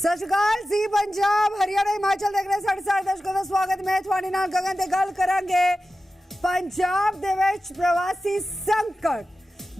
ਸਤਿ ਸ਼੍ਰੀ ਅਕਾਲ ਜੀ, ਪੰਜਾਬ, ਹਰਿਆਣਾ, ਹਿਮਾਚਲ ਦੇਖ ਰਹੇ ਸਾਡੇ ਸਾਰੇ ਦਰਸ਼ਕਾਂ ਦਾ ਸਵਾਗਤ। ਮੈਂ ਤੁਹਾਡੇ ਨਾਲ ਗਗਨ ਤੇ ਗੱਲ ਕਰਾਂਗੇ ਪੰਜਾਬ ਦੇ ਵਿੱਚ ਪ੍ਰਵਾਸੀ ਸੰਕਟ।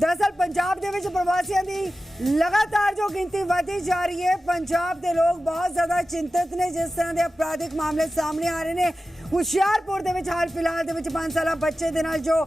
ਦਰਅਸਲ ਪੰਜਾਬ ਦੇ ਵਿੱਚ ਪ੍ਰਵਾਸੀਆਂ ਦੀ ਲਗਾਤਾਰ ਜੋ ਗਿਣਤੀ ਵਧਦੀ ਜਾ ਰਹੀ ਹੈ, ਪੰਜਾਬ ਦੇ ਲੋਕ ਬਹੁਤ ਜ਼ਿਆਦਾ ਚਿੰਤਤ ਨੇ, ਜਿਸ ਤਰ੍ਹਾਂ ਦੇ ਅਪਰਾਧਿਕ ਮਾਮਲੇ ਸਾਹਮਣੇ ਆ ਰਹੇ ਨੇ। ਹੁਸ਼ਿਆਰਪੁਰ ਦੇ ਵਿੱਚ ਹਾਲ ਫਿਲਹਾਲ ਦੇ ਵਿੱਚ 5 ਸਾਲਾ ਬੱਚੇ ਦੇ ਨਾਲ ਜੋ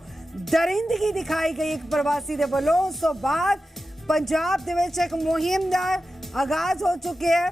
ਦਰਿੰਦਗੀ ਦਿਖਾਈ ਗਈ ਇੱਕ ਪ੍ਰਵਾਸੀ ਦੇ ਵੱਲੋਂ। ਉਸ ਤੋਂ ਬਾਅਦ ਪੰਜਾਬ ਦੇ ਵਿੱਚ ਇੱਕ ਮੁਹਿੰਮ ਦਾ ਆਗਾਜ਼ ਹੋ ਚੁੱਕਿਆ ਹੈ।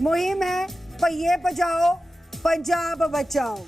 ਮੁਹਿੰਮ ਹੈ ਪਈਏ ਬਚਾਓ ਪੰਜਾਬ ਬਚਾਓ।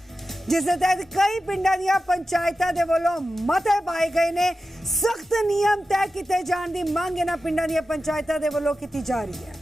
ਜਿਸ ਦੇ ਤਹਿਤ ਕਈ ਪਿੰਡਾਂ ਦੀਆਂ ਪੰਚਾਇਤਾਂ ਦੇ ਵੱਲੋਂ ਮਤੇ ਪਾਏ ਗਏ ਨੇ। ਸਖਤ ਨਿਯਮ ਤੈਅ ਕੀਤੇ ਜਾਣ ਦੀ ਮੰਗ ਇਹਨਾਂ ਪਿੰਡਾਂ ਦੀਆਂ ਪੰਚਾਇਤਾਂ ਦੇ ਵੱਲੋਂ ਕੀਤੀ ਜਾ ਰਹੀ ਹੈ।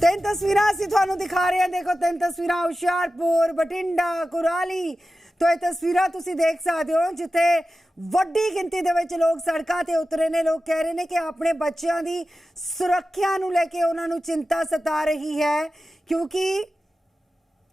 ਤਿੰਨ ਤਸਵੀਰਾਂ ਅਸੀਂ ਤੁਹਾਨੂੰ ਦਿਖਾ ਰਹੇ ਹਾਂ। ਦੇਖੋ, ਤਿੰਨ ਤਸਵੀਰਾਂ, ਹੁਸ਼ਿਆਰਪੁਰ ਬਟਿੰਡਾ ਕੁਰਾਲੀ। ਤੋਂ ਇਹ ਤਸਵੀਰਾਂ ਤੁਸੀਂ ਦੇਖ ਸਕਦੇ ਹੋ, ਜਿੱਥੇ ਵੱਡੀ ਗਿਣਤੀ ਦੇ ਵਿੱਚ ਲੋਕ ਸੜਕਾਂ ਤੇ ਉਤਰੇ ਨੇ। ਲੋਕ ਕਹਿ ਰਹੇ ਨੇ ਕਿ ਆਪਣੇ ਬੱਚਿਆਂ ਦੀ ਸੁਰੱਖਿਆ ਨੂੰ ਲੈ ਕੇ ਉਹਨਾਂ ਨੂੰ ਚਿੰਤਾ ਸਤਾ ਰਹੀ ਹੈ, ਕਿਉਂਕਿ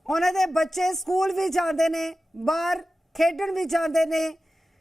ਉਹਨਾਂ ਦੇ ਬੱਚੇ ਸਕੂਲ ਵੀ ਜਾਂਦੇ ਨੇ, ਬਾਹਰ ਖੇਡਣ ਵੀ ਜਾਂਦੇ ਨੇ।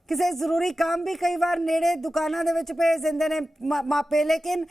ਕਿਸੇ ਜ਼ਰੂਰੀ ਕੰਮ ਵੀ ਕਈ ਵਾਰ ਨੇੜੇ ਦੁਕਾਨਾਂ ਦੇ ਵਿੱਚ ਭੇਜ ਦਿੰਦੇ ਨੇ ਮਾ- ਮਾਪੇ। ਲੇਕਿਨ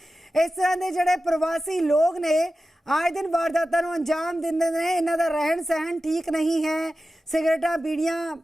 ਇਸ ਤਰ੍ਹਾਂ ਦੇ ਜਿਹੜੇ ਪ੍ਰਵਾਸੀ ਲੋਕ ਨੇ, ਆਏ ਦਿਨ ਵਾਰਦਾਤਾਂ ਨੂੰ ਅੰਜਾਮ ਦਿੰਦੇ ਨੇ। ਇਹਨਾਂ ਦਾ ਰਹਿਣ ਸਹਿਣ ਠੀਕ ਨਹੀਂ ਹੈ। ਸਿਗਰਟਾਂ, ਬੀੜੀਆਂ,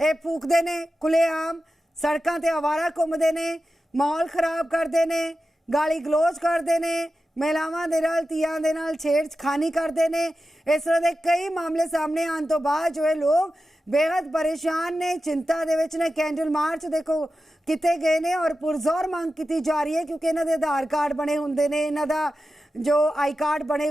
ਇਹ ਫੂਕਦੇ ਨੇ ਖੁੱਲ੍ਹੇਆਮ ਸੜਕਾਂ ਤੇ ਆਵਾਰਾ ਘੁੰਮਦੇ ਨੇ, ਮਾਹੌਲ ਖਰਾਬ ਕਰਦੇ ਨੇ, ਗਾਲੀ ਗਲੋਚ ਕਰਦੇ ਨੇ, ਮਹਿਲਾਵਾਂ ਦੇ ਨਾਲ ਤੀਆਂ ਦੇ ਨਾਲ ਛੇੜਖਾਨੀ ਕਰਦੇ ਨੇ। ਇਸ ਤਰ੍ਹਾਂ ਦੇ ਕਈ ਮਾਮਲੇ ਸਾਹਮਣੇ ਆਉਣ ਤੋਂ ਬਾਅਦ ਜੋ ਇਹ ਲੋਕ ਬੇहद ਪਰੇਸ਼ਾਨ ਨੇ, ਚਿੰਤਾ ਦੇ ਵਿੱਚ ਨੇ। ਕੈਂਡਲ ਮਾਰਚ ਦੇਖੋ ਕਿਤੇ ਗਏ ਨੇ ਔਰ ਪੁਰਜ਼ੋਰ ਮੰਗ ਕੀਤੀ ਜਾ ਰਹੀ ਹੈ ਕਿਉਂਕਿ ਇਹਨਾਂ ਦੇ ਆਧਾਰ ਕਾਰਡ ਬਣੇ ਹੁੰਦੇ ਨੇ, ਇਹਨਾਂ ਦਾ ਜੋ ਆਈ ਕਾਰਡ ਬਣੇ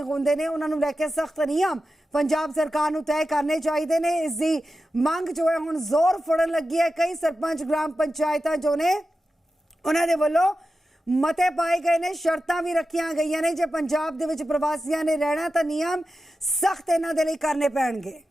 ਹੁੰਦੇ ਨੇ, ਉਹਨਾਂ ਨੂੰ ਲੈ ਕੇ ਸਖਤ ਨਿਯਮ ਪੰਜਾਬ ਸਰਕਾਰ ਨੂੰ ਤੈਅ ਕਰਨੇ ਚਾਹੀਦੇ ਨੇ। ਇਸ ਦੀ ਮੰਗ ਜੋ ਹੈ, ਹੁਣ ਜ਼ੋਰ ਫੜਨ ਲੱਗੀ ਹੈ। ਕਈ ਸਰਪੰਚ, ਗ੍ਰਾਮ ਪੰਚਾਇਤਾਂ ਜੋ ਨੇ, ਉਹਨਾਂ ਦੇ ਵੱਲੋਂ ਮਤੇ ਪਾਏ ਗਏ ਨੇ, ਸ਼ਰਤਾਂ ਵੀ ਰੱਖੀਆਂ ਗਈਆਂ ਨੇ। ਜੇ ਪੰਜਾਬ ਦੇ ਵਿੱਚ ਪ੍ਰਵਾਸੀਆਂ ਨੇ ਰਹਿਣਾ, ਤਾਂ ਨਿਯਮ ਸਖਤ ਇਹਨਾਂ ਦੇ ਲਈ ਕਰਨੇ ਪੈਣਗੇ।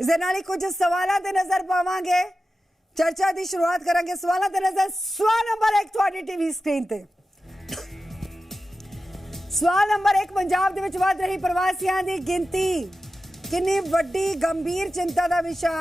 ਇਸ ਦੇ ਨਾਲ ਹੀ ਕੁਝ ਸਵਾਲਾਂ ਤੇ ਨਜ਼ਰ ਪਾਵਾਂਗੇ। ਚਰਚਾ ਦੀ ਸ਼ੁਰੂਆਤ ਕਰਾਂਗੇ। ਸਵਾਲਾਂ ਤੇ ਨਜ਼ਰ, ਸਵਾਲ ਨੰਬਰ 1 ਤੁਹਾਡੀ ਟੀਵੀ ਸਕਰੀਨ ਤੇ। ਸਵਾਲ ਨੰਬਰ 1 ਪੰਜਾਬ ਦੇ ਵਿੱਚ ਵੱਧ ਰਹੀ ਪ੍ਰਵਾਸੀਆਂ ਦੀ ਗਿਣਤੀ। ਕਿੰਨੀ ਵੱਡੀ ਗੰਭੀਰ ਚਿੰਤਾ ਦਾ ਵਿਸ਼ਾ?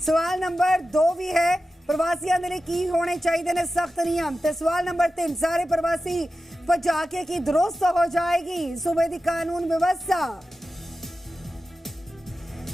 ਸਵਾਲ ਨੰਬਰ 2 ਵੀ ਹੈ, ਪ੍ਰਵਾਸੀਆਂ ਦੇ ਲਈ ਕੀ ਹੋਣੇ ਚਾਹੀਦੇ ਨੇ? ਸਖਤ ਨਿਯਮ। ਤੇ ਸਵਾਲ ਨੰਬਰ 3 ਸਾਰੇ ਪ੍ਰਵਾਸੀ ਭਜਾ ਕੇ ਕੀ ਦਰੁਸਤ ਹੋ ਜਾਏਗੀ? ਸੂਬੇ ਦੀ ਕਾਨੂੰਨ ਵਿਵਸਥਾ।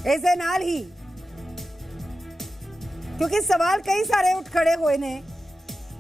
ਇਸ ਦੇ ਨਾਲ ਹੀ, ਕਿਉਂਕਿ ਸਵਾਲ ਕਈ ਸਾਰੇ ਉੱਠ ਖੜੇ ਹੋਏ ਨੇ।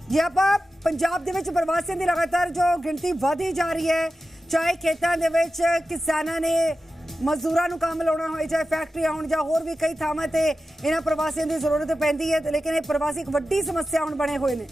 ਜੇ ਆਪਾਂ ਪੰਜਾਬ ਦੇ ਵਿੱਚ ਪ੍ਰਵਾਸੀਆਂ ਦੀ ਲਗਾਤਾਰ ਜੋ ਗਿਣਤੀ ਵਧੀ ਜਾ ਰਹੀ ਹੈ, ਚਾਹੇ ਖੇਤਾਂ ਦੇ ਵਿੱਚ ਕਿਸਾਨਾਂ ਨੇ ਮਜ਼ਦੂਰਾਂ ਨੂੰ ਕੰਮ ਲਾਉਣਾ ਹੋਏ, ਚਾਹੇ ਫੈਕਟਰੀਆਂ ਹੋਣ ਜਾਂ ਹੋਰ ਵੀ ਕਈ ਥਾਵਾਂ ਤੇ ਇਹਨਾਂ ਪ੍ਰਵਾਸੀਆਂ ਦੀ ਜ਼ਰੂਰਤ ਪੈਂਦੀ ਹੈ, ਲੇਕਿਨ ਇਹ ਪ੍ਰਵਾਸੀ ਇੱਕ ਵੱਡੀ ਸਮੱਸਿਆ ਹੁਣ ਬਣੇ ਹੋਏ ਨੇ।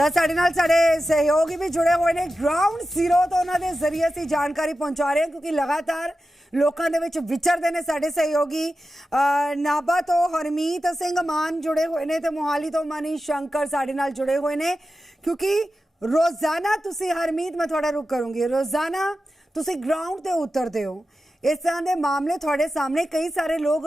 ਤਾਂ ਸਾਡੇ ਨਾਲ ਸਾਡੇ ਸਹਿਯੋਗੀ ਵੀ ਜੁੜੇ ਹੋਏ ਨੇ। ਗਰਾਊਂਡ ਜ਼ੀਰੋ ਤੋਂ ਉਹਨਾਂ ਦੇ ਜ਼ਰੀਏ ਅਸੀਂ ਜਾਣਕਾਰੀ ਪਹੁੰਚਾ ਰਹੇ ਹਾਂ ਕਿਉਂਕਿ ਲਗਾਤਾਰ ਲੋਕਾਂ ਦੇ ਵਿੱਚ ਵਿਚਰਦੇ ਨੇ ਸਾਡੇ ਸਹਿਯੋਗੀ। ਅਹ, ਨਾਭਾ ਤੋਂ ਹਰਮੀਤ ਸਿੰਘ ਮਾਨ ਜੁੜੇ ਹੋਏ ਨੇ ਤੇ ਮੋਹਾਲੀ ਤੋਂ ਮਨੀ ਸ਼ੰਕਰ ਸਾਡੇ ਨਾਲ ਜੁੜੇ ਹੋਏ ਨੇ। ਕਿਉਂਕਿ ਰੋਜ਼ਾਨਾ ਤੁਸੀਂ ਹਰਮੀਤ ਮੈਂ ਤੁਹਾਡਾ ਰੁਕ ਕਰੂੰਗੀ। ਰੋਜ਼ਾਨਾ ਤੁਸੀਂ ਗਰਾਊਂਡ ਤੇ ਉਤਰਦੇ ਹੋ। ਇਸ ਤਰ੍ਹਾਂ ਦੇ ਮਾਮਲੇ ਤੁਹਾਡੇ ਸਾਹਮਣੇ ਕਈ ਸਾਰੇ ਲੋਕ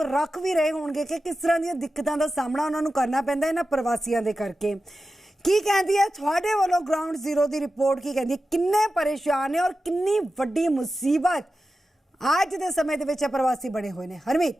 ਰੱਖ ਵੀ ਰਹੇ ਹੋਣਗੇ ਕਿ ਕਿਸ ਤਰ੍ਹਾਂ ਦੀਆਂ ਦਿੱਕਤਾਂ ਦਾ ਸਾਹਮਣਾ ਉਹਨਾਂ ਨੂੰ ਕਰਨਾ ਪੈਂਦਾ ਇਹਨਾਂ ਪ੍ਰਵਾਸੀਆਂ ਦੇ ਕਰਕੇ। ਕੀ ਕਹਿੰਦੀ ਹੈ? ਤੁਹਾਡੇ ਵੱਲੋਂ ਗਰਾਊਂਡ ਜ਼ੀਰੋ ਦੀ ਰਿਪੋਰਟ ਕੀ ਕਹਿੰਦੀ ਹੈ? ਕਿੰਨੇ ਪਰੇਸ਼ਾਨ ਨੇ ਔਰ ਕਿੰਨੀ ਵੱਡੀ ਮੁਸੀਬਤ ਅੱਜ ਦੇ ਸਮੇਂ ਦੇ ਵਿੱਚ ਪ੍ਰਵਾਸੀ ਬਣੇ ਹੋਏ ਨੇ। ਹਰਮੀਤ।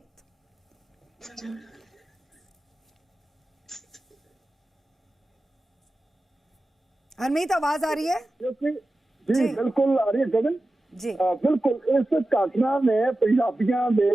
ਹਰਮੀਤ ਆਵਾਜ਼ ਆ ਰਹੀ ਹੈ? ਜੀ। ਬਿਲਕੁਲ ਆ ਰਹੀ ਹੈ ਗਗਨ। ਜੀ। ਬਿਲਕੁਲ ਇਸ ਘਟਨਾ ਨੇ ਪੰਜਾਬੀਆਂ ਦੇ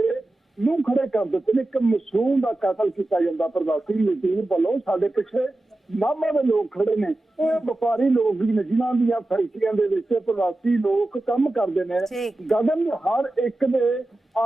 ਨੂੰ ਖੜੇ ਕਰ ਦਿੱਤੇ ਨੇ। ਇੱਕ ਮਾਸੂਮ ਦਾ ਕਤਲ ਕੀਤਾ ਜਾਂਦਾ। ਪ੍ਰਵਾਸੀ ਮਜ਼ਦੂਰ ਵੱਲੋਂ ਸਾਡੇ ਪਿੱਛੇ ਨਾਮਾ ਦੇ ਲੋਕ ਖੜੇ ਨੇ। ਇਹ ਵਪਾਰੀ ਲੋਕ ਵੀ ਨੇ ਜਿਨ੍ਹਾਂ ਦੀਆਂ ਫੈਕਟਰੀਆਂ ਦੇ ਵਿੱਚ ਪ੍ਰਵਾਸੀ ਲੋਕ ਕੰਮ ਕਰਦੇ ਨੇ। ਗਗਨ ਹਰ ਇੱਕ ਦੇ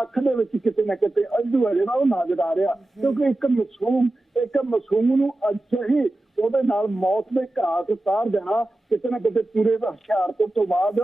ਅੱਖ ਦੇ ਵਿੱਚ ਕਿਤੇ ਨਾ ਕਿਤੇ ਅੰਧੂ ਹੈ ਜਿਹੜਾ ਉਹ ਨਜ਼ਰ ਆ ਰਿਹਾ। ਕਿਉਂਕਿ ਇੱਕ ਮਾਸੂਮ ਇੱਕ ਮਾਸੂਮ ਨੂੰ ਅਜਿਹੀ ਉਹਦੇ ਨਾਲ ਮੌਤ ਦੇ ਘਾਟ ਉਤਾਰ ਦੇਣਾ ਕਿਤੇ ਨਾ ਕਿਤੇ ਪੂਰੇ ਹੁਸ਼ਿਆਰਪੁਰ ਤੋਂ ਬਾਅਦ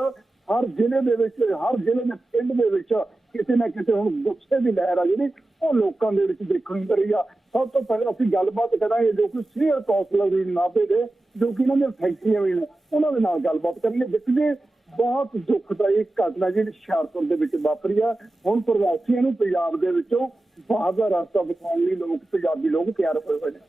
ਹਰ ਜ਼ਿਲ੍ਹੇ ਦੇ ਵਿੱਚ ਹਰ ਜ਼ਿਲ੍ਹੇ ਦੇ ਪਿੰਡ ਦੇ ਵਿੱਚ ਕਿਤੇ ਨਾ ਕਿਤੇ ਹੁਣ ਗੁੱਸੇ ਦੀ ਲਹਿਰ ਆ ਜਿਹੜੀ ਉਹ ਲੋਕਾਂ ਦੇ ਵਿੱਚ ਦੇਖਣ ਨੂੰ ਰਹੀ ਆ। ਸਭ ਤੋਂ ਪਹਿਲਾਂ ਅਸੀਂ ਗੱਲਬਾਤ ਕਰਾਂਗੇ ਜੋ ਕਿ ਸੀਨੀਅਰ ਕੌਂਸਲਰ ਵੀ ਨਾਭੇ ਦੇ, ਜੋ ਕਿ ਇਹਨਾਂ ਦੀਆਂ ਫੈਕਟਰੀਆਂ ਵੀ ਨੇ, ਉਹਨਾਂ ਦੇ ਨਾਲ ਗੱਲਬਾਤ ਕਰਾਂਗੇ, ਜਿੱਥੇ ਬਹੁਤ ਦੁਖਦਾਈ ਘਟਨਾ ਜਿਹੜੀ ਹੁਸ਼ਿਆਰਪੁਰ ਦੇ ਵਿੱਚ ਵਾਪਰੀ ਆ। ਹੁਣ ਪ੍ਰਵਾਸੀਆਂ ਨੂੰ ਪੰਜਾਬ ਦੇ ਵਿੱਚੋਂ ਬਾਹਰ ਦਾ ਰਸਤਾ ਬਤਾਉਣ ਲਈ ਲੋਕ, ਪੰਜਾਬੀ ਲੋਕ ਤਿਆਰ ਹੋਏ ਹੋਏ ਨੇ।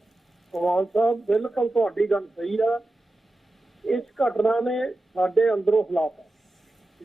ਕਮਾਲ ਸਾਹਿਬ, ਬਿਲਕੁਲ ਤੁਹਾਡੀ ਗੱਲ ਸਹੀ ਆ। ਇਸ ਘਟਨਾ ਨੇ ਸਾਡੇ ਅੰਦਰੋਂ ਹਿਲਾਤਾ।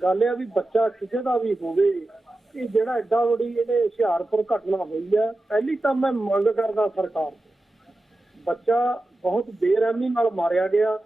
ਗੱਲ ਇਹ ਆ ਵੀ ਬੱਚਾ ਕਿਸੇ ਦਾ ਵੀ ਹੋਵੇ ਕਿ ਜਿਹੜਾ ਐਡਾ ਵੱਡੀ ਇਹਨੇ ਹੁਸ਼ਿਆਰਪੁਰ ਘਟਨਾ ਹੋਈ ਹੈ, ਪਹਿਲੀ ਤਾਂ ਮੈਂ ਮੰਗ ਕਰਦਾ ਸਰਕਾਰ ਤੋਂ। ਬੱਚਾ ਬਹੁਤ ਬੇਰਹਿਮੀ ਨਾਲ ਮਾਰਿਆ ਗਿਆ,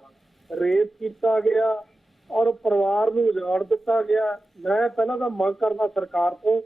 ਰੇਪ ਕੀਤਾ ਗਿਆ ਔਰ ਪਰਿਵਾਰ ਨੂੰ ਉਜਾੜ ਦਿੱਤਾ ਗਿਆ। ਮੈਂ ਪਹਿਲਾਂ ਤਾਂ ਮੰਗ ਕਰਦਾ ਸਰਕਾਰ ਤੋਂ,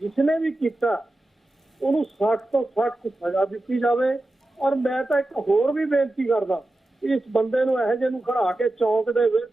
ਜਿਸਨੇ ਵੀ ਕੀਤਾ, ਉਹਨੂੰ ਸਖਤ ਤੋਂ ਸਖਤ ਸਜ਼ਾ ਦਿੱਤੀ ਜਾਵੇ। ਔਰ ਮੈਂ ਤਾਂ ਇੱਕ ਹੋਰ ਵੀ ਬੇਨਤੀ ਕਰਦਾ, ਇਸ ਬੰਦੇ ਨੂੰ ਇਹੋ ਜਿਹੇ ਨੂੰ ਖੜਾ ਕੇ ਚੌਂਕ ਦੇ ਵਿੱਚ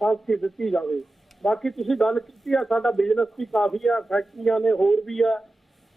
ਫਾਂਸੀ ਦਿੱਤੀ ਜਾਵੇ। ਬਾਕੀ ਤੁਸੀਂ ਗੱਲ ਕੀਤੀ ਆ ਸਾਡਾ ਬਿਜ਼ਨਸ ਵੀ ਕਾਫੀ ਆ ਫੈਕਟਰੀਆਂ ਨੇ ਹੋਰ ਵੀ ਆ।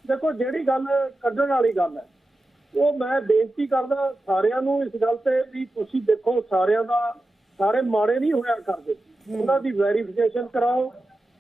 ਦੇਖੋ ਜਿਹੜੀ ਗੱਲ ਕੱਢਣ ਵਾਲੀ ਗੱਲ ਹੈ ਉਹ ਮੈਂ ਬੇਨਤੀ ਕਰਦਾ ਸਾਰਿਆਂ ਨੂੰ ਇਸ ਗੱਲ ਤੇ ਵੀ ਤੁਸੀਂ ਦੇਖੋ ਸਾਰਿਆਂ ਦਾ ਸਾਰੇ ਮਾੜੇ ਨਹੀਂ ਹੋਇਆ ਕਰਦੇ। ਉਹਨਾਂ ਦੀ ਵੈਰੀਫਿਕੇਸ਼ਨ ਕਰਾਓ।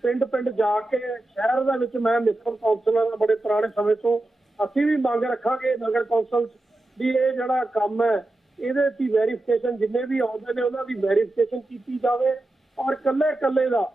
ਪਿੰਡ ਪਿੰਡ ਜਾ ਕੇ ਸ਼ਹਿਰ ਦੇ ਵਿੱਚ ਮੈਂ ਮਿਸਟਰ ਕੌਂਸਲਰ ਦਾ ਬੜੇ ਪੁਰਾਣੇ ਸਮੇਂ ਤੋਂ। ਅਸੀਂ ਵੀ ਮੰਗ ਰੱਖਾਂਗੇ ਨਗਰ ਕੌਂਸਲ ਵੀ ਇਹ ਜਿਹੜਾ ਕੰਮ ਹੈ ਇਹਦੇ ਦੀ ਵੈਰੀਫਿਕੇਸ਼ਨ ਜਿੰਨੇ ਵੀ ਆਉਂਦੇ ਨੇ ਉਹਨਾਂ ਦੀ ਵੈਰੀਫਿਕੇਸ਼ਨ ਕੀਤੀ ਜਾਵੇ। ਔਰ ਕੱਲੇ ਕੱਲੇ ਦਾ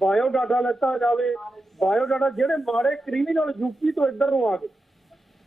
ਬਾਇਓ ਡਾਟਾ ਲੈਤਾ ਜਾਵੇ। ਬਾਇਓ ਡਾਟਾ ਜਿਹੜੇ ਮਾੜੇ ਕ੍ਰਿਮੀਨਲ ਯੂਪੀ ਤੋਂ ਇੱਧਰ ਨੂੰ ਆ ਗਏ।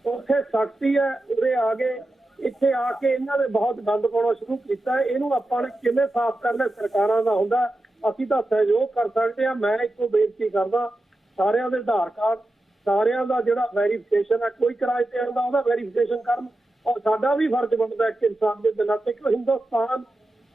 ਉੱਥੇ ਸਖਤੀ ਹੈ, ਉਰੇ ਆ ਗਏ। ਇੱਥੇ ਆ ਕੇ ਇਹਨਾਂ ਨੇ ਬਹੁਤ ਗੰਦ ਪਾਉਣਾ ਸ਼ੁਰੂ ਕੀਤਾ ਇਹਨੂੰ ਆਪਾਂ ਨੇ ਕਿਵੇਂ ਸਾਫ਼ ਕਰਨਾ ਸਰਕਾਰਾਂ ਦਾ ਹੁੰਦਾ ਅਸੀਂ ਤਾਂ ਸਹਿਯੋਗ ਕਰ ਸਕਦੇ ਹਾਂ। ਮੈਂ ਇੱਕੋ ਬੇਨਤੀ ਕਰਦਾ, ਸਾਰਿਆਂ ਦੇ ਆਧਾਰ ਕਾਰਡ, ਸਾਰਿਆਂ ਦਾ ਜਿਹੜਾ ਵੈਰੀਫਿਕੇਸ਼ਨ ਹੈ, ਕੋਈ ਕਿਰਾਏ ਤੇ ਆਉਂਦਾ, ਉਹਦਾ ਵੈਰੀਫਿਕੇਸ਼ਨ ਕਰਨ। ਔਰ ਸਾਡਾ ਵੀ ਫਰਜ਼ ਬਣਦਾ ਹੈ ਕਿ ਇਨਸਾਨ ਦੇ ਦਿਨਾਂ ਤੇ ਕਿ ਹਿੰਦੁਸਤਾਨ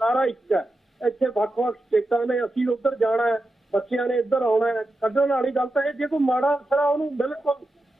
ਸਾਰਾ ਇੱਕ ਹੈ। ਇੱਥੇ ਵੱਖ-ਵੱਖ ਸਟੇਟਾਂ ਨੇ ਅਸੀਂ ਉੱਧਰ ਜਾਣਾ ਹੈ ਬੱਚਿਆਂ ਨੇ ਇੱਧਰ ਆਉਣਾ ਹੈ ਕੱਢਣ ਵਾਲੀ ਗੱਲ ਤਾਂ ਇਹ ਜੇ ਕੋਈ ਮਾੜਾ ਅਫਸਰ ਆ ਉਹਨੂੰ ਬਿਲਕੁਲ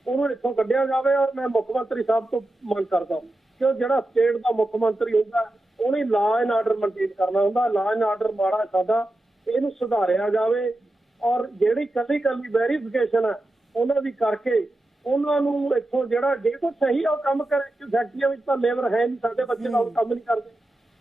ਉਹਨੂੰ ਇੱਥੋਂ ਕੱਢਿਆ ਜਾਵੇ ਔਰ ਮੈਂ ਮੁੱਖ ਮੰਤਰੀ ਸਾਹਿਬ ਤੋਂ ਮੰਗ ਕਰਦਾ ਕਿ ਉਹ ਜਿਹੜਾ ਸਟੇਟ ਦਾ ਮੁੱਖ ਮੰਤਰੀ ਹੁੰਦਾ ਉਹਨੇ ਲਾ ਐਂਡ ਆਰਡਰ ਮੇਨਟੇਨ ਕਰਨਾ ਹੁੰਦਾ ਲਾ ਐਂਡ ਆਰਡਰ ਮਾੜਾ ਸਾਡਾ ਇਹਨੂੰ ਸੁਧਾਰਿਆ ਜਾਵੇ ਔਰ ਜਿਹੜੀ ਕੱਲੀ ਕੱਲੀ ਵੈਰੀਫਿਕੇਸ਼ਨ ਹੈ ਉਹਨਾਂ ਦੀ ਕਰਕੇ ਉਹਨਾਂ ਨੂੰ ਇੱਥੋਂ ਜਿਹੜਾ ਜੇ ਕੋਈ ਸਹੀ ਉਹ ਕੰਮ ਕਰੇ ਕਿ ਫੈਕਟਰੀਆਂ ਵਿੱਚ ਤਾਂ ਲੇਬਰ ਹੈ ਨਹੀਂ ਸਾਡੇ ਬੱਚੇ ਨਾਲ ਕੰਮ ਨਹੀਂ ਕਰਦੇ।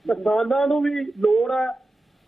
ਕਿਸਾਨਾਂ ਨੂੰ ਵੀ ਲੋੜ ਹੈ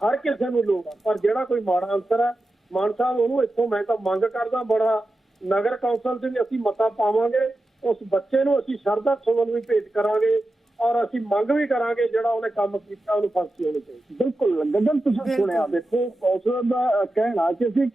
ਹਰ ਕਿਸੇ ਨੂੰ ਲੋੜ ਹੈ ਪਰ ਜਿਹੜਾ ਕੋਈ ਮਾੜਾ ਅੰਸਰ ਹੈ ਮਾਨ ਸਾਹਿਬ ਉਹਨੂੰ ਇੱਥੋਂ ਮੈਂ ਤਾਂ ਮੰਗ ਕਰਦਾ ਬੜਾ। ਨਗਰ ਕੌਂਸਲ 'ਚ ਵੀ ਅਸੀਂ ਮਤਾ ਪਾਵਾਂਗੇ ਉਸ ਬੱਚੇ ਨੂੰ ਅਸੀਂ ਸ਼ਰਧਾ ਸੁਮਨ ਵੀ ਭੇਟ ਕਰਾਂਗੇ ਔਰ ਅਸੀਂ ਮੰਗ ਵੀ ਕਰਾਂਗੇ ਜਿਹੜਾ ਉਹਨੇ ਕੰਮ ਕੀਤਾ ਉਹਨੂੰ ਫਾਂਸੀ ਹੋਣੀ ਚਾਹੀਦੀ। ਬਿਲਕੁਲ ਗਗਨ ਤੁਸੀਂ। ਸੁਣਿਆ ਦੇਖੋ ਕੌਂਸਲਰ ਦਾ ਕਹਿਣਾ ਕਿ ਅਸੀਂ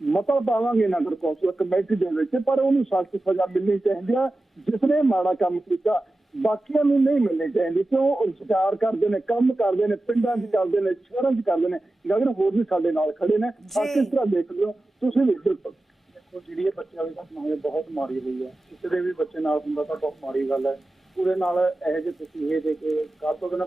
ਮਤਾ ਪਾਵਾਂਗੇ ਨਗਰ ਕੌਂਸਲ ਕਮੇਟੀ ਦੇ ਵਿੱਚ ਪਰ ਉਹਨੂੰ ਸਖਤ ਸਜ਼ਾ ਮਿਲਣੀ ਚਾਹੀਦੀ ਹੈ ਜਿਸਨੇ ਮਾੜਾ ਕੰਮ ਕੀਤਾ। ਬਾਕੀਆਂ ਨੂੰ ਨਹੀਂ ਮਿਲਣੀ ਚਾਹੀਦੀ ਕਿਉਂ ਉਹ ਰੁਜ਼ਗਾਰ ਕਰਦੇ ਨੇ ਕੰਮ ਕਰਦੇ ਨੇ ਪਿੰਡਾਂ 'ਚ ਕਰਦੇ ਨੇ ਸ਼ਹਿਰਾਂ 'ਚ ਕਰਦੇ ਨੇ ਗਗਨ ਹੋਰ ਵੀ ਸਾਡੇ ਨਾਲ ਖੜੇ ਨੇ। ਆ ਜੀ। ਕਿਸ ਤਰ੍ਹਾਂ ਦੇਖ ਲਿਓ ਤੁਸੀਂ ਵੀ ਬਿਲਕੁਲ। ਦੇਖੋ ਜਿਹੜੀ ਇਹ ਬੱਚਿਆਂ ਦੀ ਘਟਨਾ ਹੋਈ ਬਹੁਤ ਮਾੜੀ ਹੋਈ ਹੈ। ਕਿਸੇ ਦੇ ਵੀ ਬੱਚੇ ਨਾਲ ਹੁੰਦਾ ਤਾਂ ਬਹੁਤ ਮਾੜੀ ਗੱਲ ਹੈ। ਉਹਦੇ ਨਾਲ ਇਹੋ ਜਿਹੇ ਤੁਸੀਂ ਇਹ ਦੇ ਕੇ ਕਾਤੋਂ ਬਿਨਾਂ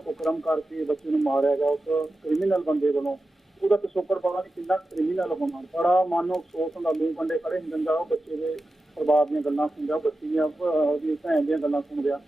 ਕੁਕਰਮ ਕਰਕੇ ਬੱਚੇ ਨੂੰ ਮਾਰਿਆ ਗਿਆ ਉਸ ਕ੍ਰਿਮੀਨਲ ਬੰਦੇ ਵੱਲੋਂ। ਉਹਦਾ ਪਿਛੋਕੜ ਪਤਾ ਨਹੀਂ ਕਿੰਨਾ ਕ੍ਰਿਮੀਨਲ ਹੋਣਾ ਬੜਾ ਮਨ ਨੂੰ ਅਫਸੋਸ ਹੁੰਦਾ ਲੂ ਕੰਡੇ ਖੜੇ ਹੁੰਦੇ ਹੁੰਦਾ ਉਹ ਬੱਚੇ ਦੇ ਪਰਿਵਾਰ ਦੀਆਂ ਗੱਲਾਂ ਸੁਣਦਾ ਬੱਚੀ ਦੀਆਂ ਉਹਦੀ ਭੈਣ ਦੀਆਂ ਗੱਲਾਂ ਸੁਣਦਿਆਂ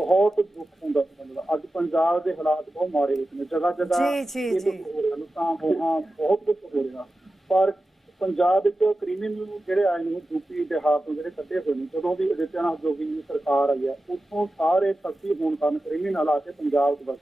ਬਹੁਤ ਦੁੱਖ ਹੁੰਦਾ ਸੀ ਅੱਜ ਪੰਜਾਬ ਦੇ ਹਾਲਾਤ ਬਹੁਤ ਮਾੜੇ ਹੋਏ ਨੇ। ਜਗ੍ਹਾ ਜਗ੍ਹਾ ਜੀ, ਜੀ, ਇਹ ਲੁੱਟਾਂ ਖੋਹਾਂ ਬਹੁਤ ਕੁਝ ਹੋ ਰਿਹਾ। ਪਰ ਪੰਜਾਬ ਵਿੱਚ ਕ੍ਰਿਮੀਨਲ ਜਿਹੜੇ ਆਏ ਨੇ ਯੂਪੀ ਬਿਹਾਰ ਤੋਂ ਜਿਹੜੇ ਕੱਢੇ ਹੋਏ ਨੇ ਜਦੋਂ ਦੀ ਅਦਿੱਤਿਆਨਾਥ ਜੋਗੀ ਦੀ ਸਰਕਾਰ ਆਈ ਹੈ ਉੱਥੋਂ ਸਾਰੇ ਸਖਤੀ ਹੋਣ ਕਾਰਨ ਕ੍ਰਿਮੀਨਲ ਆ ਕੇ ਪੰਜਾਬ 'ਚ ਵਸ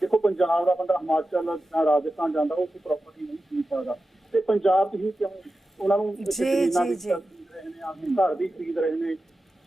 ਦੇਖੋ ਪੰਜਾਬ ਦਾ ਬੰਦਾ ਹਿਮਾਚਲ ਜਾਂ ਰਾਜਸਥਾਨ ਜਾਂਦਾ ਉਹ ਕੋਈ ਪ੍ਰਾਪਰਟੀ ਨਹੀਂ ਖਰੀਦ ਸਕਦਾ ਤੇ ਪੰਜਾਬ 'ਚ ਹੀ ਕਿਉਂ? ਉਹਨਾਂ ਨੂੰ ਜ਼ਮੀਨਾਂ ਜੀ, ਵੀ ਜੀ। ਖਰੀਦ ਰਹੇ ਨੇ ਆਪਣੇ ਘਰ ਵੀ ਖਰੀਦ ਰਹੇ ਨੇ।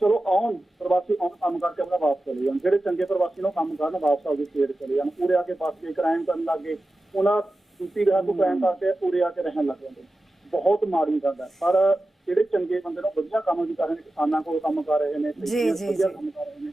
ਚਲੋ ਆਉਣ ਪ੍ਰਵਾਸੀ ਆਉਣ ਕੰਮ ਕਰਕੇ ਆਪਣਾ ਵਾਪਸ ਚਲੇ ਜਾਣ। ਜਿਹੜੇ ਚੰਗੇ ਪ੍ਰਵਾਸੀ ਨੇ ਕੰਮ ਕਰਨ ਵਾਪਸ ਆਪਦੀ ਸਟੇਟ ਚਲੇ ਜਾਣ। ਪੂਰੇ ਆ ਕੇ ਬਸ ਕੇ ਕ੍ਰਾਈਮ ਕਰਨ ਲੱਗੇ। ਉਹਨਾਂ ਦੂਸਰੀ ਜਗ੍ਹਾ ਤੋਂ ਕ੍ਰਾਈਮ ਕਰਕੇ ਪੂਰੇ ਆ ਕੇ ਰਹਿਣ ਲੱਗ ਜਾਂਦੇ। ਬਹੁਤ ਮਾੜੀ ਗੱਲ ਹੈ। ਪਰ ਜਿਹੜੇ ਚੰਗੇ ਬੰਦੇ ਨੇ ਵਧੀਆ ਕੰਮ ਵੀ ਕਰ ਰਹੇ ਨੇ ਕਿਸਾਨਾਂ ਕੋਲ ਕੰਮ ਕਰ ਰਹੇ ਨੇ ਜੀ, ਜੀ, ਵਧੀਆ ਜੀ। ਕੰਮ ਕਰ ਰਹੇ ਨੇ।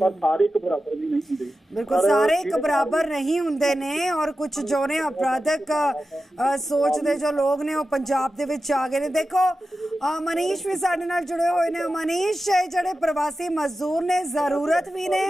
ਪਰ ਸਾਰੇ ਇੱਕ ਬਰਾਬਰ ਵੀ ਨਹੀਂ ਹੁੰਦੇ। ਬਿਲਕੁਲ ਸਾਰੇ ਇੱਕ ਬਰਾਬਰ ਨਹੀਂ ਹੁੰਦੇ ਨੇ ਔਰ ਕੁਝ ਜੋ ਨੇ ਅਪਰਾਧਕ ਸੋਚ ਦੇ ਜੋ ਲੋਕ ਨੇ ਉਹ ਪੰਜਾਬ ਦੇ ਵਿੱਚ ਆ ਗਏ ਨੇ। ਦੇਖੋ ਮਨੀਸ਼ ਵੀ ਸਾਡੇ ਨਾਲ ਜੁੜੇ ਹੋਏ ਨੇ। ਮਨੀਸ਼ ਜਿਹੜੇ ਪ੍ਰਵਾਸੀ ਮਜ਼ਦੂਰ ਨੇ ਜ਼ਰੂਰਤ ਵੀ ਨੇ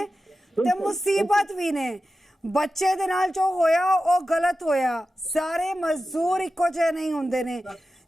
ਤੇ ਮੁਸੀਬਤ ਵੀ ਨੇ। ਬੱਚੇ ਦੇ ਨਾਲ ਜੋ ਹੋਇਆ ਉਹ ਗਲਤ ਹੋਇਆ। ਸਾਰੇ ਮਜ਼ਦੂਰ ਇੱਕੋ ਜਿਹੇ ਨਹੀਂ ਹੁੰਦੇ ਨੇ।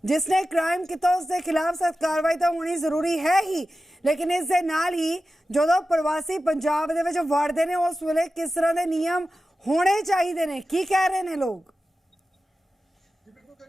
ਜਿਸਨੇ ਕ੍ਰਾਈਮ ਕੀਤਾ ਉਸ ਦੇ ਖਿਲਾਫ ਸਖਤ ਕਾਰਵਾਈ ਤਾਂ ਹੋਣੀ ਜ਼ਰੂਰੀ ਹੈ ਹੀ। ਲੇਕਿਨ ਇਸ ਦੇ ਨਾਲ ਹੀ ਜਦੋਂ ਪ੍ਰਵਾਸੀ ਪੰਜਾਬ ਦੇ ਵਿੱਚ ਵੜਦੇ ਨੇ, ਉਸ ਵੇਲੇ ਕਿਸ ਤਰ੍ਹਾਂ ਦੇ ਨਿਯਮ ਹੋਣੇ ਚਾਹੀਦੇ ਨੇ? ਕੀ ਕਹਿ ਰਹੇ ਨੇ ਲੋਕ?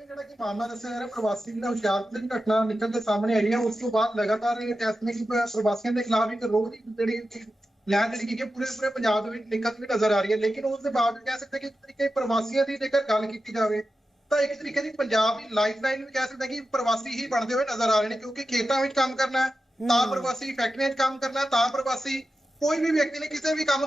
ਜਿਹੜਾ ਕਿ ਮਾਮਲਾ ਦੱਸਿਆ ਜਾ ਰਿਹਾ, ਪ੍ਰਵਾਸੀ ਜਿਹੜਾ ਹੁਸ਼ਿਆਰਪੁਰ ਦੀ ਘਟਨਾ ਨਿਕਲ ਕੇ ਸਾਹਮਣੇ ਆਈ ਹੈ, ਉਸ ਤੋਂ ਬਾਅਦ ਲਗਾਤਾਰ ਇਹ ਟੈਸਟ ਨੇ ਕਿ ਪ੍ਰਵਾਸੀਆਂ ਦੇ ਖਿਲਾਫ ਇੱਕ ਰੋਗ ਦੀ ਜਿਹੜੀ ਲਿਆ ਜਿਹੜੀ ਕਿ ਪੂਰੇ ਪੂਰੇ ਪੰਜਾਬ ਦੇ ਵਿੱਚ ਨਿਕਲ ਵੀ ਨਜ਼ਰ ਆ ਰਹੀ ਹੈ। ਲੇਕਿਨ ਉਸ ਦੇ ਬਾਵਜੂਦ ਕਹਿ ਸਕਦੇ ਕਿ ਇੱਕ ਤਰੀਕੇ ਪ੍ਰਵਾਸੀਆਂ ਦੀ ਜੇਕਰ ਗੱਲ ਕੀਤੀ ਜਾਵੇ, ਤਾਂ ਇੱਕ ਤਰੀਕੇ ਦੀ ਪੰਜਾਬ ਦੀ ਲਾਈਫਲਾਈਨ ਵੀ ਕਹਿ ਸਕਦੇ ਕਿ ਪ੍ਰਵਾਸੀ ਹੀ ਬਣਦੇ ਹੋਏ ਨਜ਼ਰ ਆ ਰਹੇ ਨੇ, ਕਿਉਂਕਿ ਖੇਤਾਂ ਵਿੱਚ ਕੰਮ ਕਰਨਾ ਤਾਂ ਪ੍ਰਵਾਸੀ ਫੈਕਟਰੀਆਂ 'ਚ ਕੰਮ ਕਰਨਾ ਤਾਂ ਪ੍ਰਵਾਸੀ ਕੋਈ ਵੀ ਵਿਅਕਤੀ ਨੇ ਕਿਸੇ ਵੀ ਕੰਮ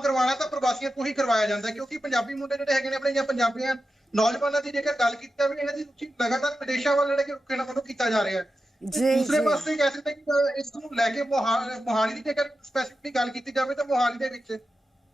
ਕਰਵਾਉਣਾ ਤਾਂ ਪ੍ਰਵਾਸੀਆਂ ਤੋਂ ਹੀ ਕਰਵਾਇਆ ਜਾਂਦਾ ਕਿਉਂਕਿ ਪੰਜਾਬੀ ਮੁੰਡੇ ਜਿਹੜੇ ਹੈਗੇ ਨੇ ਆਪਣੇ ਜਾਂ ਪੰਜਾਬੀਆਂ ਨੌਜਵਾਨਾਂ ਦੀ ਜੇਕਰ ਗੱਲ ਕੀਤੀ ਜਾਵੇ ਇਹਨਾਂ ਦੀ ਰੁਚੀ ਲਗਾਤਾਰ ਵਿਦੇਸ਼ਾਂ ਵੱਲ ਜਿਹੜੇ ਕਿ ਰੁਕੇ ਨਾ ਵੱਲੋਂ ਕੀਤਾ ਜਾ ਰਿਹਾ ਹੈ। ਜੀ, ਦੂਸਰੇ। ਪਾਸੇ ਕਹਿ ਸਕਦੇ ਕਿ ਇਸ ਨੂੰ ਲੈ ਕੇ ਮੋਹਾ- ਮੋਹਾਲੀ ਦੀ ਜੇਕਰ ਸਪੈਸੀਫਿਕਲੀ ਗੱਲ ਕੀਤੀ ਜਾਵੇ ਤਾਂ ਮੋਹਾਲੀ ਦੇ ਵਿੱਚ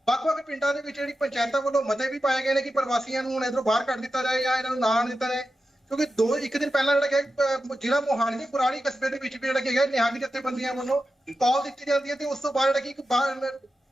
ਵੱਖ-ਵੱਖ ਪਿੰਡਾਂ ਦੇ ਵਿੱਚ ਜਿਹੜੀ ਪੰਚਾਇਤਾਂ ਵੱਲੋਂ ਮਤੇ ਵੀ ਪਾਏ ਗਏ ਨੇ ਕਿ ਪ੍ਰਵਾਸੀਆਂ ਨੂੰ ਹੁਣ ਇਧਰੋਂ ਬਾਹਰ ਕੱਢ ਦਿੱਤਾ ਜਾਏ ਜਾਂ ਇਹਨਾਂ ਨੂੰ ਨਾ ਦਿੱਤਾ ਜਾਏ। ਕਿਉਂਕਿ ਦੋ, ਇੱਕ ਦਿਨ ਪਹਿਲਾਂ ਜਿਹੜਾ ਕਿ ਜ਼ਿਲ੍ਹਾ ਮੋਹਾਲੀ ਦੇ ਪੁਰਾਣੀ ਕਸਬੇ ਦੇ ਵਿੱਚ ਵੀ ਜਿਹੜਾ ਕਿ ਹੈਗਾ ਨਿਹੰਗ ਜਥੇਬੰਦੀਆਂ ਵੱਲੋਂ ਕਾਲ ਦਿੱਤੀ ਜਾਂਦੀ ਹੈ ਤੇ ਉਸ ਤੋਂ ਬਾਅਦ ਜਿਹੜਾ ਕਿ ਇੱਕ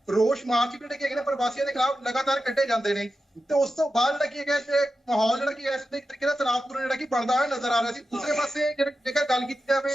ਰੋਸ਼ ਮਾਰਚ ਵੀ ਜਿਹੜੇ ਕਿ ਹੈਗੇ ਨੇ, ਪ੍ਰਵਾਸੀਆਂ ਦੇ ਖਿਲਾਫ ਲਗਾਤਾਰ ਕੱਢੇ ਜਾਂਦੇ ਨੇ। ਤੇ ਉਸ ਤੋਂ ਬਾਅਦ ਜਿਹੜਾ ਕੀ ਹੈਗਾ ਤੇ ਮਾਹੌਲ ਜਿਹੜਾ ਕਿ ਇਸ ਦੇ ਤਰੀਕੇ ਦਾ ਤਣਾਅਪੂਰਨ ਜਿਹੜਾ ਕਿ ਬਣਦਾ ਹੋਇਆ ਨਜ਼ਰ ਆ ਰਿਹਾ ਸੀ। ਦੂਸਰੇ ਪਾਸੇ ਜੇ- ਜੇਕਰ ਗੱਲ ਕੀਤੀ ਜਾਵੇ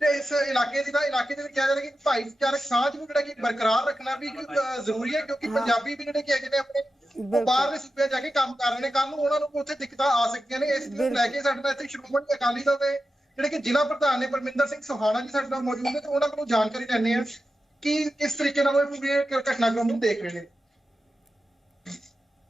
ਤੇ ਇਸ ਇਲਾਕੇ ਦੀ ਤਾਂ ਇਲਾਕੇ ਦੇ ਵਿੱਚ ਕਿਹਾ ਜਾ ਰਿਹਾ ਕਿ ਭਾਈਚਾਰਕ ਸਾਂਝ ਨੂੰ ਜਿਹੜਾ ਕਿ ਬਰਕਰਾਰ ਰੱਖਣਾ ਵੀ ਜ਼ਰੂਰੀ ਹੈ ਕਿਉਂਕਿ ਪੰਜਾਬੀ ਵੀ ਜਿਹੜੇ ਕਿ ਹੈਗੇ ਨੇ ਆਪਣੇ ਬਾਹਰਲੇ ਸੂਬਿਆਂ ਜਾ ਕੇ ਕੰਮ ਕਰ ਰਹੇ ਨੇ ਕੱਲ ਨੂੰ ਉਹਨਾਂ ਨੂੰ ਉੱਥੇ ਦਿੱਕਤਾਂ ਆ ਸਕਦੀਆਂ ਨੇ। ਇਸ ਨੂੰ ਲੈ ਕੇ ਸਾਡੇ ਨਾਲ ਇੱਥੇ ਸ਼੍ਰੋਮਣੀ ਅਕਾਲੀ ਦਲ ਦੇ ਜਿਹੜੇ ਕਿ ਜ਼ਿਲ੍ਹਾ ਪ੍ਰਧਾਨ ਨੇ ਪਰਮਿੰਦਰ ਸਿੰਘ ਸੁਹਾਣਾ ਜੀ ਸਾਡੇ ਨਾਲ ਮੌਜੂਦ ਨੇ ਤੇ ਉਹਨਾਂ ਕੋਲੋਂ ਜਾਣਕਾਰੀ ਲੈਣੇ ਆ ਕਿ ਕਿਸ ਤਰੀਕੇ ਨਾਲ ਉਹ ਪੂਰੇ ਘਟਨਾਕ੍ਰਮ ਨੂੰ ਦੇਖ ਰਹੇ ਨੇ।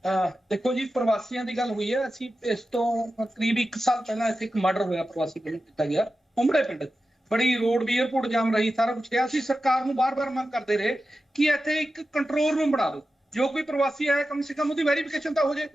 ਅਹ ਦੇਖੋ ਜੀ ਪ੍ਰਵਾਸੀਆਂ ਦੀ ਗੱਲ ਹੋਈ ਹੈ। ਅਸੀਂ ਇਸ ਤੋਂ ਕਰੀਬ 1 ਸਾਲ ਪਹਿਲਾਂ ਇੱਥੇ ਇੱਕ ਮਰਡਰ ਹੋਇਆ ਪ੍ਰਵਾਸੀ ਵੱਲੋਂ ਕੀਤਾ ਗਿਆ ਉਮੜੇ ਪਿੰਡ। ਬੜੀ ਰੋਡ ਵੀ 에어ਪੋਰਟ ਜਾਮ ਰਹੀ, ਸਾਰਾ ਕੁਝ ਰਿਹਾ। ਅਸੀਂ ਸਰਕਾਰ ਨੂੰ ਬਾਰ-ਬਾਰ ਮੰਗ ਕਰਦੇ ਰਹੇ ਕਿ ਇੱਥੇ ਇੱਕ ਕੰਟਰੋਲ ਰੂਮ ਬਣਾ ਦਿਓ। ਜੋ ਕੋਈ ਪ੍ਰਵਾਸੀ ਆਇਆ, ਕਮ ਸੇ ਕਮ ਉਹਦੀ ਵੈਰੀਫਿਕੇਸ਼ਨ ਤਾਂ ਹੋ ਜੇ।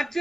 ਅੱਜ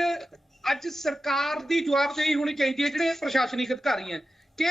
ਅੱਜ ਸਰਕਾਰ ਦੀ ਜਵਾਬਦੇਹੀ ਹੋਣੀ ਚਾਹੀਦੀ ਹੈ, ਜਿਹੜੇ ਪ੍ਰਸ਼ਾਸਨਿਕ ਅਧਿਕਾਰੀ ਹੈ। ਕਿ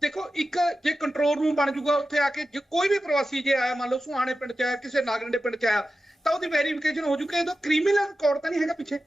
ਦੇਖੋ, ਇੱਕ ਜੇ ਕੰਟਰੋਲ ਰੂਮ ਬਣ ਜੂਗਾ, ਉੱਥੇ ਆ ਕੇ ਜੇ ਕੋਈ ਵੀ ਪ੍ਰਵਾਸੀ ਜੇ ਆਇਆ, ਮੰਨ ਲਓ ਸੁਹਾਣੇ ਪਿੰਡ ਚ ਆਇਆ, ਕਿਸੇ ਨਾਗਰਿੰਡੇ ਪਿੰਡ ਚ ਆਇਆ, ਤਾਂ ਉਹਦੀ ਵੈਰੀਫਿਕੇਸ਼ਨ ਹੋ ਜੂਗੀ। ਇਹਦਾ ਕ੍ਰਿਮੀਨਲ ਰਿਕਾਰਡ ਤਾਂ ਨਹੀਂ ਹੈਗਾ ਪਿੱਛੇ।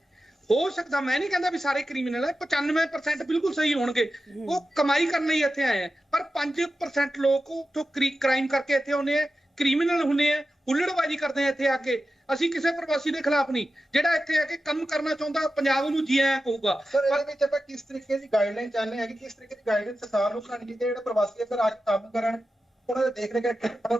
ਹੋ ਸਕਦਾ ਮੈਂ ਨਹੀਂ ਕਹਿੰਦਾ ਵੀ ਸਾਰੇ ਕ੍ਰਿਮੀਨਲ ਹੈ 95% ਬਿਲਕੁਲ ਸਹੀ ਹੋਣਗੇ। ਉਹ ਕਮਾਈ ਕਰਨ ਲਈ ਇੱਥੇ ਆਏ ਆ। ਪਰ 5% ਲੋਕ ਉੱਥੋਂ ਕ੍ਰਾਈਮ ਕਰਕੇ ਇੱਥੇ ਆਉਂਦੇ ਆ ਕ੍ਰਿਮੀਨਲ ਹੁੰਦੇ ਆ ਹੁੱਲੜਬਾਜ਼ੀ ਕਰਦੇ ਆ ਇੱਥੇ ਆ ਕੇ। ਅਸੀਂ ਕਿਸੇ ਪ੍ਰਵਾਸੀ ਦੇ ਖਿਲਾਫ ਨਹੀਂ। ਜਿਹੜਾ ਇੱਥੇ ਆ ਕੇ ਕੰਮ ਕਰਨਾ ਚਾਹੁੰਦਾ ਪੰਜਾਬ ਨੂੰ ਜੀ ਆਇਆਂ ਕਹੂਗਾ ਸਰ ਇਹਦੇ ਵਿੱਚ ਆਪਾਂ ਕਿਸ ਤਰੀਕੇ ਦੀ ਗਾਈਡਲਾਈਨ ਚਾਹੁੰਦੇ ਹਾਂ ਕਿ ਕਿਸ ਤਰੀਕੇ ਦੀ ਗਾਈਡਲਾਈਨ ਸਰਕਾਰ ਨੂੰ ਬਣਾਉਣੀ ਚਾਹੀਦੀ ਜਿਹੜੇ ਪ੍ਰਵਾਸੀ ਅੰਦਰ ਆ ਕੇ ਕੰਮ ਕਰਨ? ਉਹਨਾਂ ਦੇ ਦੇਖ ਰੇਖ ਰੱਖਣ,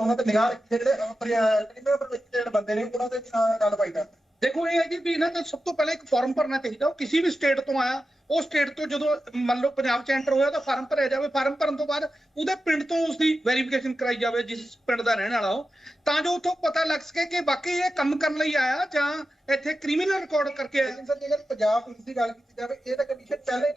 ਉਹਨਾਂ ਤੇ ਨਿਗਾਹ ਰੱਖੇ ਜਿਹੜੇ ਜਿਹੜੇ ਬੰਦੇ ਨੇ ਉਹਨਾਂ ਦੇ ਨਾਲ ਗੱਲ ਪਾਈਦਾ ਦੇਖੋ ਇਹ ਹੈ ਜੀ ਵੀ ਇਹਨਾਂ ਦਾ ਸਭ ਤੋਂ ਪਹਿਲਾਂ ਇੱਕ ਫਾਰਮ ਭਰਨਾ ਚਾਹੀਦਾ। ਉਹ ਕਿਸੇ ਵੀ ਸਟੇਟ ਤੋਂ ਆਇਆ ਉਹ ਸਟੇਟ ਤੋਂ ਜਦੋਂ ਮੰਨ ਲਓ ਪੰਜਾਬ ਚ ਐਂਟਰ ਹੋਇਆ ਤਾਂ ਫਾਰਮ ਭਰਿਆ ਜਾਵੇ, ਫਾਰਮ ਭਰਨ ਤੋਂ ਬਾਅਦ ਉਹਦੇ ਪਿੰਡ ਤੋਂ ਉਸਦੀ ਵੈਰੀਫਿਕੇਸ਼ਨ ਕਰਾਈ ਜਾਵੇ, ਜਿਸ ਪਿੰਡ ਦਾ ਰਹਿਣ ਵਾਲਾ ਉਹ। ਤਾਂ ਜੋ ਉੱਥੋਂ ਪਤਾ ਲੱਗ ਸਕੇ ਕਿ ਵਾਕਈ ਇਹ ਕੰਮ ਕਰਨ ਲਈ ਆਇਆ ਜਾਂ ਇੱਥੇ ਕ੍ਰਿਮੀਨਲ ਰਿਕਾਰਡ ਕਰਕੇ ਆਇਆ। ਸਰ, ਜੇਕਰ ਪੰਜਾਬ ਪੁਲਿਸ ਦੀ ਗੱਲ ਕੀਤੀ ਜਾਵੇ, ਇਹ ਤਾਂ ਕੰਡੀਸ਼ਨ ਪਹਿਲਾਂ ਹੀ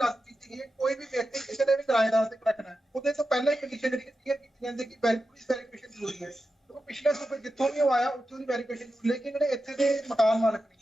ਲੱਗ ਕੀਤੀ ਗਈ ਕੋਈ ਵੀ ਵਿਅਕਤੀ ਕਿਸੇ ਦੇ ਵੀ ਕਿਰਾਏਦਾਰ ਤੇ ਰੱਖਣਾ ਉਹਦੇ ਤੋਂ ਪਹਿਲਾਂ ਹੀ ਕੰਡੀਸ਼ਨ ਜਿਹੜੀ ਕੀਤੀ ਜਾਂਦੀ ਹੈ ਕਿ ਪੁਲਿਸ ਵੈਰੀਫਿਕੇਸ਼ਨ ਜ਼ਰੂਰੀ ਹੈ। ਕਿਉਂਕਿ ਪਿਛਲੇ ਸੂਬੇ ਜਿੱਥੋਂ ਵੀ ਉਹ ਆਇਆ, ਉੱਥੋਂ ਦੀ ਵੈਰੀਫਿਕੇਸ਼ਨ ਲੇਕਿਨ ਜਿਹੜੇ ਇੱਥੇ ਦੇ ਮਕਾਨ ਮਾਲਕ ਨੇ,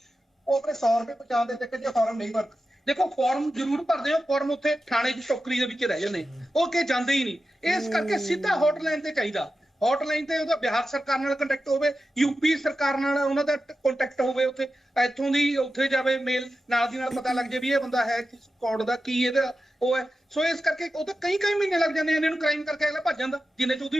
ਉਹ ਆਪਣੇ 100 ਰੁਪਏ ਪਹੁੰਚਾਉਣ ਦੇ ਚੱਕਰ 'ਚ ਫਾਰਮ ਨਹੀਂ ਭਰਦੇ। ਦੇਖੋ ਫਾਰਮ ਜ਼ਰੂਰ ਭਰਦੇ ਹੋ ਫਾਰਮ ਉੱਥੇ ਥਾਣੇ ਚ ਟੋਕਰੀ ਦੇ ਵਿੱਚ ਰਹਿ ਜਾਂਦੇ। ਉਹ ਕਿ ਜਾਂਦੇ ਹੀ ਨਹੀਂ। ਇਸ ਕਰਕੇ ਸਿੱਧਾ ਹੌਟਲਾਈਨ ਤੇ ਚਾਹੀਦਾ। ਹੌਟਲਾਈਨ ਤੇ ਉਹਦਾ ਬਿਹਾਰ ਸਰਕਾਰ ਨਾਲ ਕੰਟੈਕਟ ਹੋਵੇ ਯੂਪੀ ਸਰਕਾਰ ਨਾਲ ਉਹਨਾਂ ਦਾ ਕੰਟੈਕਟ ਹੋਵੇ ਉੱਥੇ। ਇੱਥੋਂ ਦੀ ਉੱਥੇ ਜਾਵੇ ਮੇਲ ਨਾਲ ਦੀ ਨਾਲ ਪਤਾ ਲੱਗ ਜੇ ਵੀ ਇਹ ਬੰਦਾ ਹੈ ਕਿਸ ਕੋਡ ਦਾ, ਕੀ ਇਹਦਾ, ਉਹ ਹੈ। ਸੋ ਇਸ ਕਰਕੇ ਉਹ ਤਾਂ ਕਈ ਕਈ ਮਹੀਨੇ ਲੱਗ ਜਾਂਦੇ ਇਹਨਾਂ ਨੂੰ ਕ੍ਰਾਈਮ ਕਰਕੇ ਅਗਲਾ ਭੱਜ ਜਾਂਦਾ, ਜਿੰਨੇ ਚ ਉਹਦੀ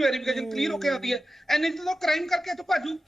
ਵੈਰੀਫਿਕੇਸ਼ਨ ਕਲੀਅਰ ਹੋ ਕੇ ਆਉਂਦੀ ਹੈ। ਐਨੇ ਚ ਕ੍ਰਾਈਮ ਕਰਕੇ ਇੱਥੋਂ ਭਾਜੂ।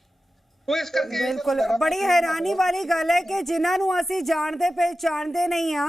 ਇਸ ਕਰਕੇ ਬਿਲਕੁਲ ਬੜੀ ਹੈਰਾਨੀ ਵਾਲੀ ਗੱਲ ਹੈ ਕਿ ਜਿਨ੍ਹਾਂ ਨੂੰ ਅਸੀਂ ਜਾਣਦੇ ਪਹਿਚਾਣਦੇ ਨਹੀਂ ਆ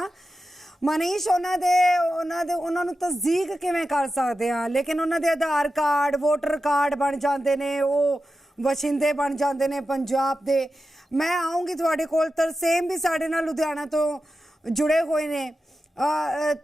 ਮਨੀਸ਼ ਉਹਨਾਂ ਦੇ ਉਹਨਾਂ ਦੇ ਉਹਨਾਂ ਨੂੰ ਤਸਦੀਕ ਕਿਵੇਂ ਕਰ ਸਕਦੇ ਆ ਲੇਕਿਨ ਉਹਨਾਂ ਦੇ ਆਧਾਰ ਕਾਰਡ ਵੋਟਰ ਕਾਰਡ ਬਣ ਜਾਂਦੇ ਨੇ ਉਹ ਵਸਿੰਦੇ ਬਣ ਜਾਂਦੇ ਨੇ ਪੰਜਾਬ ਦੇ। ਮੈਂ ਆਉਂਗੀ ਤੁਹਾਡੇ ਕੋਲ ਤਰਸੇਮ ਵੀ ਸਾਡੇ ਨਾਲ ਲੁਧਿਆਣਾ ਤੋਂ ਜੁੜੇ ਹੋਏ ਨੇ।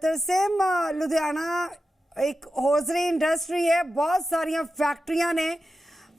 ਤਰਸੇਮ ਲੁਧਿਆਣਾ ਇੱਕ ਹੌਜ਼ਰੀ ਇੰਡਸਟਰੀ ਹੈ ਬਹੁਤ ਸਾਰੀਆਂ ਫੈਕਟਰੀਆਂ ਨੇ।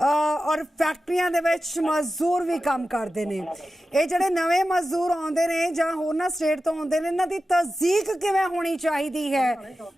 ਔਰ ਫੈਕਟਰੀਆਂ ਦੇ ਵਿੱਚ ਮਜ਼ਦੂਰ ਵੀ ਕੰਮ ਕਰਦੇ ਨੇ। ਇਹ ਜਿਹੜੇ ਨਵੇਂ ਮਜ਼ਦੂਰ ਆਉਂਦੇ ਨੇ ਜਾਂ ਹੋਰਨਾਂ ਸਟੇਟ ਤੋਂ ਆਉਂਦੇ ਨੇ, ਇਹਨਾਂ ਦੀ ਤਸਦੀਕ ਕਿਵੇਂ ਹੋਣੀ ਚਾਹੀਦੀ ਹੈ?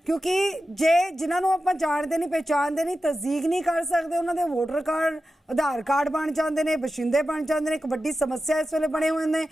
ਕਿਉਂਕਿ ਜੇ ਜਿਨ੍ਹਾਂ ਨੂੰ ਆਪਾਂ ਜਾਣਦੇ ਨਹੀਂ, ਪਹਿਚਾਣਦੇ ਨਹੀਂ, ਤਸਦੀਕ ਨਹੀਂ ਕਰ ਸਕਦੇ, ਉਹਨਾਂ ਦੇ ਵੋਟਰ ਕਾਰਡ, ਆਧਾਰ ਕਾਰਡ ਬਣ ਜਾਂਦੇ ਨੇ, ਬਸ਼ਿੰਦੇ ਬਣ ਜਾਂਦੇ ਨੇ, ਇੱਕ ਵੱਡੀ ਸਮੱਸਿਆ ਇਸ ਵੇਲੇ ਬਣੇ ਹੋਏ ਨੇ।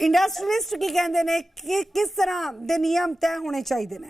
ਇੰਡਸਟਰੀਲਿਸਟ ਕੀ ਕਹਿੰਦੇ ਨੇ ਕਿ ਕਿਸ ਤਰ੍ਹਾਂ ਦੇ ਨਿਯਮ ਤੈਅ ਹੋਣੇ ਚਾਹੀਦੇ ਨੇ?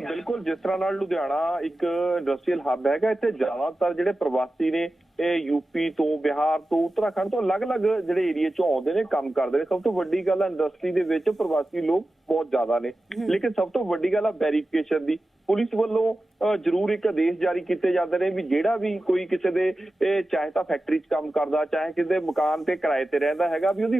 ਬਿਲਕੁਲ ਜਿਸ ਤਰ੍ਹਾਂ ਨਾਲ ਲੁਧਿਆਣਾ ਇੱਕ ਇੰਡਸਟਰੀਅਲ ਹੱਬ ਹੈਗਾ ਇੱਥੇ ਜ਼ਿਆਦਾਤਰ ਜਿਹੜੇ ਪ੍ਰਵਾਸੀ ਨੇ ਯੂਪੀ ਤੋਂ ਬਿਹਾਰ ਤੋਂ ਉੱਤਰਾਖੰਡ ਤੋਂ ਅਲੱਗ-ਅਲੱਗ ਜਿਹੜੇ ਏਰੀਆ ਚੋਂ ਆਉਂਦੇ ਨੇ ਕੰਮ ਕਰਦੇ ਨੇ। ਸਭ ਤੋਂ ਵੱਡੀ ਗੱਲ ਹੈ ਇੰਡਸਟਰੀ ਦੇ ਵਿੱਚ ਪ੍ਰਵਾਸੀ ਲੋਕ ਬਹੁਤ ਜ਼ਿਆਦਾ ਨੇ। ਲੇਕਿਨ ਸਭ ਤੋਂ ਵੱਡੀ ਗੱਲ ਹੈ ਵੈਰੀਫਿਕੇਸ਼ਨ ਦੀ। ਪੁਲਿਸ ਵੱਲੋਂ ਜ਼ਰੂਰ ਇੱਕ ਆਦੇਸ਼ ਜਾਰੀ ਕੀਤੇ ਜਾਂਦੇ ਨੇ ਵੀ ਜਿਹੜਾ ਵੀ ਕੋਈ ਕਿਸੇ ਦੇ ਚਾਹੇ ਤਾਂ ਫੈਕਟਰੀ 'ਚ ਕੰਮ ਕਰਦਾ ਚਾਹੇ ਕਿਸੇ ਦੇ ਮਕਾਨ ਤੇ ਕਿਰਾਏ ਤੇ ਰਹਿੰਦਾ ਹੈਗਾ ਵੀ ਉਹਦੀ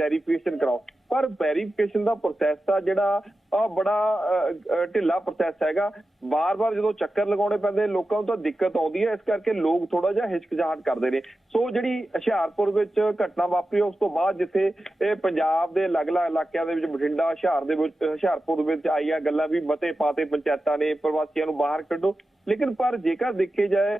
ਵੈਰੀਫਿਕੇਸ਼ਨ ਕਰਾਓ। ਪਰ ਵੈਰੀਫਿਕੇਸ਼ਨ ਦਾ ਪ੍ਰੋਸੈਸ ਆ ਜਿਹੜਾ ਆ ਬੜਾ ਢਿੱਲਾ ਪ੍ਰੋਸੈਸ ਹੈਗਾ। ਬਾਰ-ਬਾਰ ਜਦੋਂ ਚੱਕਰ ਲਗਾਉਣੇ ਪੈਂਦੇ ਲੋਕਾਂ ਨੂੰ ਤਾਂ ਦਿੱਕਤ ਆਉਂਦੀ ਹੈ। ਇਸ ਕਰਕੇ ਲੋਕ ਥੋੜਾ ਜਿਹਾ ਹਿਚਕਚਾਹਟ ਕਰਦੇ ਨੇ। ਸੋ ਜਿਹੜੀ ਹੁਸ਼ਿਆਰਪੁਰ ਵਿੱਚ ਘਟਨਾ ਵਾਪਰੀ ਉਸ ਤੋਂ ਬਾਅਦ ਜਿੱਥੇ ਇਹ ਪੰਜਾਬ ਦੇ ਅਲੱਗ-ਅਲੱਗ ਇਲਾਕਿਆਂ ਦੇ ਵਿੱਚ ਬਠਿੰਡਾ ਹੁਸ਼ਿਆਰ ਦੇ ਵਿੱਚ ਹੁਸ਼ਿਆਰਪੁਰ ਵਿੱਚ ਆਈਆਂ ਗੱਲਾਂ ਵੀ ਮਤੇ ਪਾਤੇ ਪੰਚਾਇਤਾਂ ਨੇ ਪ੍ਰਵਾਸੀਆਂ ਨੂੰ ਬਾਹਰ ਕੱਢੋ। ਲੇਕਿਨ ਪਰ ਜੇਕਰ ਦੇਖੇ ਜਾਏ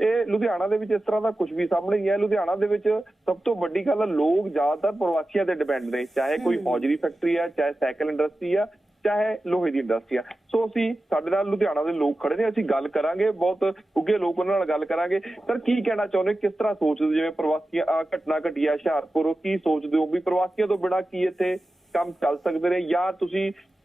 ਇਹ ਲੁਧਿਆਣਾ ਦੇ ਵਿੱਚ ਇਸ ਤਰ੍ਹਾਂ ਦਾ ਕੁਝ ਵੀ ਸਾਹਮਣੇ ਨਹੀਂ ਹੈ ਲੁਧਿਆਣਾ ਦੇ ਵਿੱਚ ਸਭ ਤੋਂ ਵੱਡੀ ਗੱਲ ਲੋਕ ਜ਼ਿਆਦਾਤਰ ਪ੍ਰਵਾਸੀਆਂ ਤੇ ਡਿਪੈਂਡ ਨੇ। ਚਾਹੇ ਕੋਈ ਹੌਜਰੀ ਫੈਕਟਰੀ ਆ ਚਾਹੇ ਸਾਈਕਲ ਇੰਡਸਟਰੀ ਆ ਚਾਹੇ ਲੋਹੇ ਦੀ ਇੰਡਸਟਰੀ ਆ। ਸੋ ਅਸੀਂ ਸਾਡੇ ਨਾਲ ਲੁਧਿਆਣਾ ਦੇ ਲੋਕ ਖੜੇ ਨੇ, ਅਸੀਂ ਗੱਲ ਕਰਾਂਗੇ, ਬਹੁਤ ਉੱਗੇ ਲੋਕ ਉਹਨਾਂ ਨਾਲ ਗੱਲ ਕਰਾਂਗੇ। ਸਰ ਕੀ ਕਹਿਣਾ ਚਾਹੁੰਦੇ, ਕਿਸ ਤਰ੍ਹਾਂ ਸੋਚਦੇ ਜਿਵੇਂ ਪ੍ਰਵਾਸੀਆਂ ਘਟਨਾ ਘਟੀ ਆ ਹੁਸ਼ਿਆਰਪੁਰ ਕੀ ਸੋਚਦੇ ਹੋ ਵੀ ਪ੍ਰਵਾਸੀਆਂ ਤੋਂ ਬਿਨਾਂ ਕੀ ਇੱਥੇ ਕੰਮ ਚੱਲ ਸਕਦੇ ਨੇ, ਜਾਂ ਤੁਸੀਂ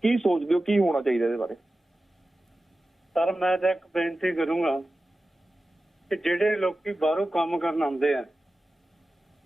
ਕੀ ਸੋਚਦੇ ਹੋ, ਕੀ ਹੋਣਾ ਚਾਹੀਦਾ ਇਹਦੇ ਬਾਰੇ? ਸਰ, ਮੈਂ ਤਾਂ ਇੱਕ ਬੇਨਤੀ ਕਰੂੰਗਾ ਕਿ ਜਿਹੜੇ ਲੋਕੀ ਬਾਹਰੋਂ ਕੰਮ ਕਰਨ ਆਉਂਦੇ ਆ,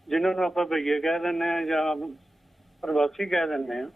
ਜਿਨ੍ਹਾਂ ਨੂੰ ਆਪਾਂ ਭਈਏ ਕਹਿ ਦਿੰਦੇ ਆ ਜਾਂ ਪ੍ਰਵਾਸੀ ਕਹਿ ਦਿੰਦੇ ਆ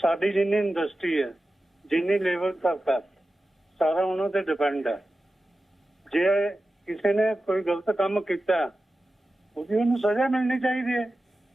ਸਾਡੀ ਜਿੰਨੀ ਇੰਡਸਟਰੀ ਹੈ ਜਿੰਨੀ ਲੇਬਰ ਤੱਕ ਸਾਰਾ ਉਹਨਾਂ ਤੇ ਡਿਪੈਂਡ ਹੈ। ਜੇ ਕਿਸੇ ਨੇ ਕੋਈ ਗਲਤ ਕੰਮ ਕੀਤਾ ਉਹਦੀ ਉਹਨੂੰ ਸਜ਼ਾ ਮਿਲਣੀ ਚਾਹੀਦੀ ਹੈ।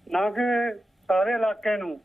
ਨਾ ਕਿ ਸਾਰੇ ਇਲਾਕੇ ਨੂੰ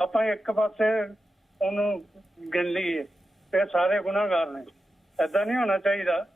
ਆਪਾਂ ਇੱਕ ਪਾਸੇ ਉਹਨੂੰ ਗਿਣ ਲਈਏ ਤੇ ਸਾਰੇ ਗੁਨਾਹਗਾਰ ਨੇ। ਐਦਾਂ ਨਹੀਂ ਹੋਣਾ ਚਾਹੀਦਾ।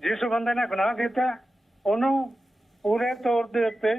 ਜਿਸ ਬੰਦੇ ਨੇ ਗੁਨਾਹ ਕੀਤਾ ਹੈ, ਉਹਨੂੰ ਪੂਰੇ ਤੌਰ ਦੇ ਉੱਤੇ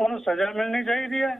ਉਹਨੂੰ ਸਜ਼ਾ ਮਿਲਣੀ ਚਾਹੀਦੀ ਹੈ।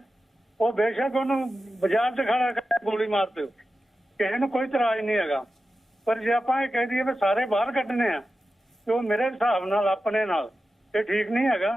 ਉਹ ਬੇਸ਼ੱਕ ਉਹਨੂੰ ਬਾਜ਼ਾਰ 'ਚ ਖੜਾ ਕਰਕੇ ਗੋਲੀ ਮਾਰ ਦਿਓ। ਕਿਸੇ ਨੂੰ ਕੋਈ ਇਤਰਾਜ਼ ਨਹੀਂ ਹੈਗਾ। ਪਰ ਜੇ ਆਪਾਂ ਇਹ ਕਹਿ ਦਈਏ ਵੀ ਸਾਰੇ ਬਾਹਰ ਕੱਢਣੇ ਆ ਤੇ ਉਹ ਮੇਰੇ ਹਿਸਾਬ ਨਾਲ ਆਪਣੇ ਨਾਲ ਇਹ ਠੀਕ ਨਹੀਂ ਹੈਗਾ।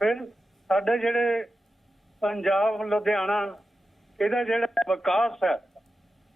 ਫਿਰ ਸਾਡੇ ਜਿਹੜੇ ਪੰਜਾਬ ਲੁਧਿਆਣਾ ਇਹਦਾ ਜਿਹੜਾ ਵਿਕਾਸ ਹੈ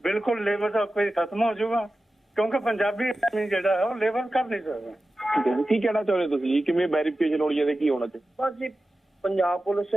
ਬਿਲਕੁਲ ਲੇਬਰ ਦਾ ਕੋਈ ਖਤਮ ਹੋ ਜਾਊਗਾ ਕਿਉਂਕਿ ਪੰਜਾਬੀ ਆਦਮੀ ਜਿਹੜਾ ਹੈ ਉਹ ਲੇਬਰ ਕਰ ਨਹੀਂ ਸਕਦਾ। ਕੀ ਕਹਿਣਾ ਚਾਹੁੰਦੇ ਹੋ ਤੁਸੀਂ ਜੀ? ਕਿਵੇਂ ਵੈਰੀਫਿਕੇਸ਼ਨ ਹੋਣੀ ਹੈ ਤੇ ਕੀ ਹੋਣਾ ਚਾਹੀਦਾ ਬਸ ਜੀ ਪੰਜਾਬ ਪੁਲਿਸ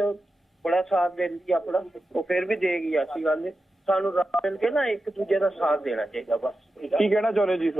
ਬੜਾ ਸਾਥ ਦਿੰਦੀ ਆ ਆਪਣਾ ਉਹ ਫਿਰ ਵੀ ਦੇਗੀ ਐਸੀ ਗੱਲ ਨਹੀਂ ਸਾਨੂੰ ਰਲ ਮਿਲ ਕੇ ਨਾ ਇੱਕ ਦੂਜੇ ਦਾ ਸਾਥ ਦੇਣਾ ਚਾਹੀਦਾ ਬਸ। ਕੀ ਕਹਿਣਾ ਚਾਹੁੰਦੇ ਜੀ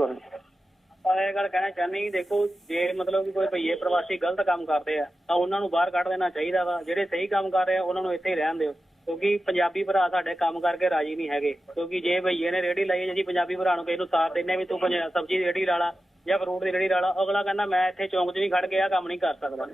ਪਰ ਇਹ ਗੱਲ ਕਹਿਣਾ ਚਾਹੁੰਦੇ ਕਿ ਦੇਖੋ ਜੇ ਮਤਲਬ ਕਿ ਕੋਈ ਭਈਏ ਪ੍ਰਵਾਸੀ ਗਲਤ ਕੰਮ ਕਰਦੇ ਆ ਤਾਂ ਉਹਨਾਂ ਨੂੰ ਬਾਹਰ ਕੱਢ ਦੇਣਾ ਚਾਹੀਦਾ ਵਾ। ਜਿਹੜੇ ਸਹੀ ਕੰਮ ਕਰ ਰਹੇ ਆ ਉਹਨਾਂ ਨੂੰ ਇੱਥੇ ਹੀ ਰਹਿਣ ਦਿਓ। ਕਿਉਂਕਿ ਪੰਜਾਬੀ ਭਰਾ ਸਾਡੇ ਕੰਮ ਕਰਕੇ ਰਾਜੀ ਨਹੀਂ ਹੈਗੇ। ਕਿਉਂਕਿ ਜੇ ਭਈਏ ਨੇ ਰੇੜੀ ਲਾਈ ਹੈ ਜੀ ਪੰਜਾਬੀ ਭਰਾ ਨੂੰ ਕਿਸੇ ਨੂੰ ਸਾਥ ਦਿੰਨੇ ਵੀ ਤੂੰ ਪੰਜਾ- ਸਬਜ਼ੀ ਦੀ ਰੇੜੀ ਲਾ ਲਾ ਜਾਂ ਫਰੂਟ ਦੀ ਰੇੜੀ ਲਾ ਲਾ ਅਗਲਾ ਕਹਿੰਦਾ ਮੈਂ ਇੱਥੇ ਚੌਂਕ 'ਚ ਨਹੀਂ ਖੜ ਕੇ ਆ ਕੰਮ ਨਹੀਂ ਕਰ ਸਕਦਾ।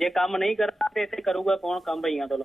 ਜੇ ਕੰਮ ਨਹੀਂ ਕਰਦਾ ਤੇ ਇੱਥੇ ਕਰੂਗਾ ਕੌਣ ਕੰਮ ਭਈਆਂ ਤੋਂ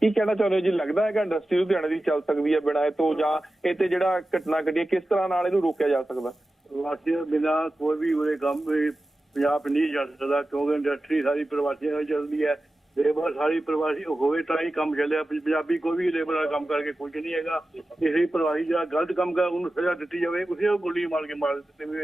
ਕੀ ਕਹਿਣਾ ਚਾਹੁੰਦੇ ਹੋ? ਜੀ ਲੱਗਦਾ ਹੈਗਾ ਇੰਡਸਟਰੀ ਲੁਧਿਆਣੇ ਦੀ ਚੱਲ ਸਕਦੀ ਹੈ ਬਿਨਾਂ ਇਹ ਤੋਂ ਜਾਂ ਇਹ ਤੇ ਜਿਹੜਾ ਘਟਨਾ ਘਟੀ ਕਿਸ ਤਰ੍ਹਾਂ ਨਾਲ ਇਹਨੂੰ ਰੋਕਿਆ ਜਾ ਸਕਦਾ? ਪ੍ਰਵਾਸੀਆਂ ਬਿਨਾਂ ਕੋਈ ਵੀ ਉਹਦੇ ਕੰਮ ਵੀ ਪੰਜਾਬ ਨਹੀਂ ਚੱਲ ਸਕਦਾ ਕਿਉਂਕਿ ਇੰਡਸਟਰੀ ਸਾਰੀ ਪ੍ਰਵਾਸੀਆਂ ਨਾਲ ਚੱਲਦੀ ਹੈ। ਲੇਬਰ ਸਾਰੀ ਪ੍ਰਵਾਸੀ ਹੋਵੇ ਤਾਂ ਹੀ ਕੰਮ ਚੱਲਿਆ। ਪੰਜ- ਪੰਜਾਬੀ ਕੋਈ ਵੀ ਲੇਬਰ ਦਾ ਕੰਮ ਕਰਕੇ ਖੁਸ਼ ਨਹੀਂ ਹੈਗਾ। ਇਸ ਪ੍ਰਵਾਸੀ ਜਿਹੜਾ ਗਲਤ ਕੰਮ ਕਰ ਉਹਨੂੰ ਸਜ਼ਾ ਦਿੱਤੀ ਜਾਵੇ। ਉਸੇ ਨੂੰ ਗੋਲੀ ਮਾਰ ਕੇ ਮਾਰ ਦਿੱਤੇ ਵੀ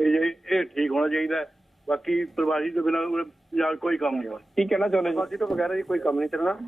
ਇਹ ਇਹ- ਇਹ ਠੀਕ ਹੋਣਾ ਚਾਹੀਦਾ ਹੈ। ਬਾਕੀ ਪ੍ਰਵਾਸੀ ਤੋਂ ਬਿਨਾਂ ਉਰੇ ਪੰਜਾਬ ਕੋਈ ਕੰਮ ਨਹੀਂ ਹੋਣਾ। ਕੀ ਕਹਿਣਾ ਚਾਹੁੰਦੇ ਜੀ? ਪ੍ਰਵਾਸੀ ਤੋਂ ਬਗੈਰ ਜੀ ਕੋਈ ਕੰਮ ਨਹੀਂ ਚੱਲਣਾ।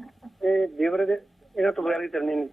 ਇਹ ਲੇਬਰ ਦੇ ਇਹਨਾਂ ਤੋਂ ਬਗੈਰ ਹੀ ਚੱਲਣੀ ਨਹੀਂ।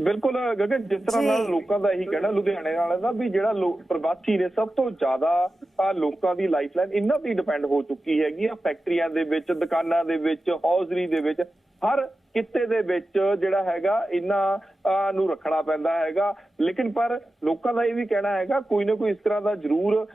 ਬਿਲਕੁਲ ਗਗਨ ਜਿਸ ਤਰ੍ਹਾਂ ਨਾਲ। ਲੋਕਾਂ ਦਾ ਇਹੀ ਕਹਿਣਾ ਲੁਧਿਆਣੇ ਵਾਲਿਆਂ ਦਾ ਵੀ ਜਿਹੜਾ ਲੋ- ਪ੍ਰਵਾਸੀ ਨੇ ਸਭ ਤੋਂ ਜ਼ਿਆਦਾ ਆ ਲੋਕਾਂ ਦੀ ਲਾਈਫਲਾਈਨ ਇਹਨਾਂ ਤੇ ਡਿਪੈਂਡ ਹੋ ਚੁੱਕੀ ਹੈਗੀ ਆ। ਫੈਕਟਰੀਆਂ ਦੇ ਵਿੱਚ ਦੁਕਾਨਾਂ ਦੇ ਵਿੱਚ ਹੌਜ਼ਰੀ ਦੇ ਵਿੱਚ ਹਰ ਕਿੱਤੇ ਦੇ ਵਿੱਚ ਜਿਹੜਾ ਹੈਗਾ ਇਹਨਾਂ ਆ, ਨੂੰ ਰੱਖਣਾ ਪੈਂਦਾ ਹੈਗਾ। ਲੇਕਿਨ ਪਰ ਲੋਕਾਂ ਦਾ ਇਹ ਵੀ ਕਹਿਣਾ ਹੈਗਾ ਕੋਈ ਨਾ ਕੋਈ ਇਸ ਤਰ੍ਹਾਂ ਦਾ ਜ਼ਰੂਰ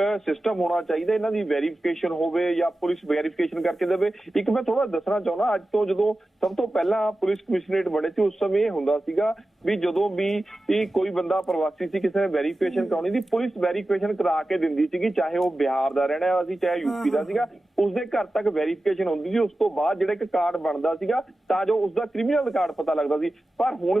ਸਿਸਟਮ ਹੋਣਾ ਚਾਹੀਦਾ ਇਹਨਾਂ ਦੀ ਵੈਰੀਫਿਕੇਸ਼ਨ ਹੋਵੇ ਜਾਂ ਪੁਲਿਸ ਵੈਰੀਫਿਕੇਸ਼ਨ ਕਰਕੇ ਦੇਵੇ। ਇੱਕ ਮੈਂ ਥੋੜਾ ਦੱਸਣਾ ਚਾਹੁੰਦਾ ਅੱਜ ਤੋਂ ਜਦੋਂ ਸਭ ਤੋਂ ਪਹਿਲਾਂ ਪੁਲਿਸ ਕਮਿਸ਼ਨਰੇਟ ਬਣੇ ਸੀ ਉਸ ਸਮੇਂ ਇਹ ਹੁੰਦਾ ਸੀਗਾ ਵੀ ਜਦੋਂ ਵੀ ਇਹ ਕੋਈ ਬੰਦਾ ਪ੍ਰਵਾਸੀ ਸੀ ਕਿਸੇ ਨੇ ਵੈਰੀਫਿਕੇਸ਼ਨ ਕਰਾਉਣੀ ਸੀ ਪੁਲਿਸ ਵੈਰੀਫਿਕੇਸ਼ਨ ਕਰਾ ਕੇ ਦਿੰਦੀ ਸੀਗੀ ਚਾਹੇ ਉਹ ਬਿਹਾਰ ਦਾ ਰਹਿਣਾ ਵਾਲਾ ਸੀ ਚਾਹੇ ਯੂਪੀ ਦਾ ਸੀਗਾ ਉਸਦੇ ਘਰ ਤੱਕ ਵੈਰੀਫਿਕੇਸ਼ਨ ਹੁੰਦੀ ਸੀ ਉਸ ਤੋਂ ਬਾਅਦ ਜਿਹੜਾ ਇੱਕ ਕਾਰਡ ਬਣਦਾ ਸੀਗਾ ਤਾਂ ਜੋ ਉਸਦਾ ਕ੍ਰਿਮੀਨਲ ਰਿਕਾਰਡ ਪਤਾ ਲੱਗਦਾ ਸੀ। ਪਰ ਹੁਣ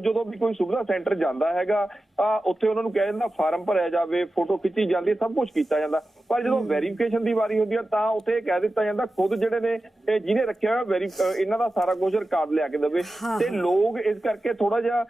ਜਦੋਂ ਵੀ ਕੋਈ ਸੁਵਿਧਾ ਸੈਂਟਰ ਜਾਂਦਾ ਹੈਗਾ ਉੱਥੇ ਉਹਨਾਂ ਨੂੰ ਕਹਿ ਜਾਂਦਾ ਫਾਰਮ ਭਰਿਆ ਜਾਵੇ ਫੋਟੋ ਖਿੱਚੀ ਜਾਂਦੀ ਸਭ ਕੁਝ ਕੀਤਾ ਜਾਂਦਾ। ਪਰ ਜਦੋਂ ਵੈਰੀਫਿਕੇਸ਼ਨ ਦੀ ਵਾਰੀ ਹੁੰਦੀ ਹੈ ਤਾਂ ਉੱਥੇ ਇਹ ਕਹਿ ਦਿੱਤਾ ਜਾਂਦਾ ਖੁਦ ਜਿਹੜੇ ਨੇ ਇਹ ਜਿਹਨੇ ਰੱਖਿਆ ਹੋਇਆ ਵੈਰੀ ਇਹਨਾਂ ਦਾ ਸਾਰਾ ਕੁਝ ਰਿਕਾਰਡ ਲਿਆ ਕੇ ਦੇਵੇ। ਤੇ ਲੋਕ ਇਸ ਕਰਕੇ ਥੋੜਾ ਜਿਹਾ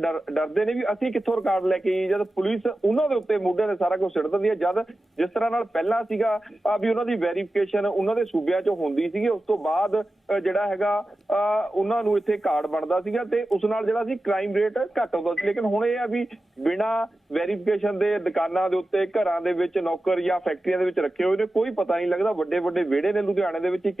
ਡਰਦੇ ਨੇ ਵੀ ਅਸੀਂ ਕਿੱਥੋਂ ਰਿਕਾਰਡ ਲੈ ਕੇ ਜਦ ਪੁਲਿਸ ਉਹਨਾਂ ਦੇ ਉੱਤੇ ਮੋਢਿਆਂ ਤੇ ਸਾਰਾ ਕੁਝ ਸਿੱਟ ਦਿੰਦੀ ਹੈ ਜਦ ਜਿਸ ਤਰ੍ਹਾਂ ਨਾਲ ਪਹਿਲਾਂ ਸੀਗਾ ਆ ਵੀ ਉਹਨਾਂ ਦੀ ਵੈਰੀਫਿਕੇਸ਼ਨ ਉਹਨਾਂ ਦੇ ਸੂਬਿਆਂ 'ਚ ਹੁੰਦੀ ਸੀਗੀ ਉਸ ਤੋਂ ਬਾਅਦ ਜਿਹੜਾ ਹੈਗਾ ਉਹਨਾਂ ਨੂੰ ਇੱਥੇ ਕਾਰਡ ਬਣਦਾ ਸੀਗਾ ਤੇ ਉਸ ਨਾਲ ਜਿਹੜਾ ਸੀ ਕ੍ਰਾਈਮ ਰੇਟ ਘੱਟ ਹੁੰਦਾ ਸੀ। ਲੇਕਿਨ ਹੁਣ ਇਹ ਹੈ ਵੀ ਬਿਨਾ ਵੈਰੀਫਿਕੇਸ਼ਨ ਦੇ ਦੁਕਾਨਾਂ ਦੇ ਉੱਤੇ ਘਰਾਂ ਦੇ ਵਿੱਚ ਨੌਕਰ ਜਾਂ ਫੈਕਟਰੀਆਂ ਦੇ ਵਿੱਚ ਰੱਖੇ ਹੋਏ ਨੇ ਕੋਈ ਪਤਾ ਨਹੀਂ ਲੱਗਦਾ ਵੱਡੇ ਵੱਡੇ ਵਿਹੜੇ ਨੇ ਲੁਧਿਆਣੇ ਦੇ ਵਿੱਚ ਇੱਕ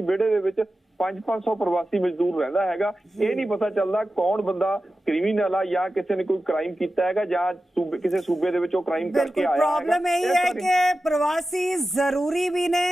ਵਿਹੜੇ ਦੇ ਵਿੱਚ 5-500 ਪ੍ਰਵਾਸੀ ਮਜ਼ਦੂਰ ਰਹਿੰਦਾ ਹੈਗਾ। ਇਹ ਨਹੀਂ ਪਤਾ ਚੱਲਦਾ ਕੌਣ ਬੰਦਾ ਕ੍ਰਿਮੀਨਲ ਆ ਜਾਂ ਕਿਸੇ ਨੇ ਕੋਈ ਕ੍ਰਾਈਮ ਕੀਤਾ ਹੈਗਾ ਜਾਂ ਕਿਸੇ ਸੂਬੇ ਦੇ ਵਿੱਚ ਉਹ ਕ੍ਰਾਈਮ ਕਰਕੇ ਆਇਆ ਹੈ ਪ੍ਰੋਬਲਮ ਇਹ ਹੈ ਕਿ ਪ੍ਰਵਾਸੀ ਜ਼ਰੂਰੀ ਵੀ ਨੇ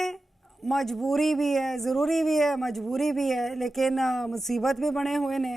मजबूरी भी है ज़रूरी भी है मजबूरी भी है लेकिन मुसीबत भी बने हुए ने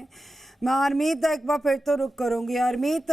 ਮੈਂ ਹਰਮੀਤ ਦਾ ਇੱਕ ਵਾਰ ਫਿਰ ਤੋਂ ਰੁਕ ਕਰੂੰਗੀ। ਹਰਮੀਤ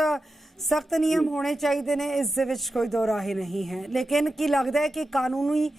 ਸਖਤ ਨਿਯਮ ਹੋਣੇ ਚਾਹੀਦੇ ਨੇ ਇਸ ਦੇ ਵਿੱਚ ਕੋਈ ਦੋ ਰਾਹੀ ਨਹੀਂ ਹੈ। ਲੇਕਿਨ ਕੀ ਲੱਗਦਾ ਹੈ ਕਿ ਕਾਨੂੰਨੀ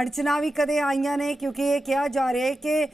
ਅੜਚਨਾ ਵੀ ਕਦੇ ਆਈਆਂ ਨੇ? ਕਿਉਂਕਿ ਇਹ ਕਿਹਾ ਜਾ ਰਿਹਾ ਹੈ ਕਿ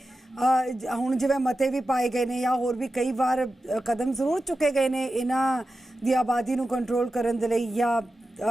ਹੁਣ ਜਿਵੇਂ ਮਤੇ ਵੀ ਪਾਏ ਗਏ ਨੇ ਜਾਂ ਹੋਰ ਵੀ ਕਈ ਵਾਰ ਕਦਮ ਜ਼ਰੂਰ ਚੁੱਕੇ ਗਏ ਨੇ ਇਹਨਾਂ ਦੀ ਆਬਾਦੀ ਨੂੰ ਕੰਟਰੋਲ ਕਰਨ ਦੇ ਲਈ ਜਾਂ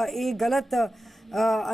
ਇਹ ਗਲਤ ਅ,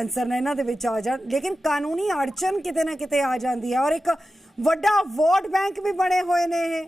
ਅਨਸਰ ਨੇ ਇਹਨਾਂ ਦੇ ਵਿੱਚ ਆ ਜਾਣ। ਲੇਕਿਨ ਕਾਨੂੰਨੀ ਅੜਚਨ ਕਿਤੇ ਨਾ ਕਿਤੇ ਆ ਜਾਂਦੀ ਹੈ ਔਰ ਇੱਕ ਵੱਡਾ ਵੋਟ ਬੈਂਕ ਵੀ ਬਣੇ ਹੋਏ ਨੇ ਇਹ।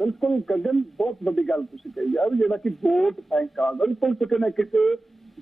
ਬਿਲਕੁਲ ਗਗਨ, ਬਹੁਤ ਵੱਡੀ ਗੱਲ ਤੁਸੀਂ ਕਹੀ ਆ ਵੀ ਜਿਹੜਾ ਕਿ ਵੋਟ ਬੈਂਕ ਆ, ਬਿਲਕੁਲ ਕਿਤੇ ਨਾ ਕਿਤੇ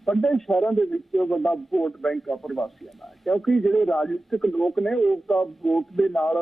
ਵੱਡੇ ਸ਼ਹਿਰਾਂ ਦੇ ਵਿੱਚ ਵੱਡਾ ਵੋਟ ਬੈਂਕ ਆ ਪ੍ਰਵਾਸੀਆਂ ਦਾ, ਕਿਉਂਕਿ ਜਿਹੜੇ ਰਾਜਨੀਤਿਕ ਲੋਕ ਨੇ ਉਹ ਤਾਂ ਵੋਟ ਦੇ ਨਾਲ,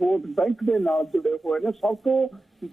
ਵੋਟ ਬੈਂਕ ਦੇ ਨਾਲ ਜੁੜੇ ਹੋਏ ਨੇ। ਸਭ ਤੋਂ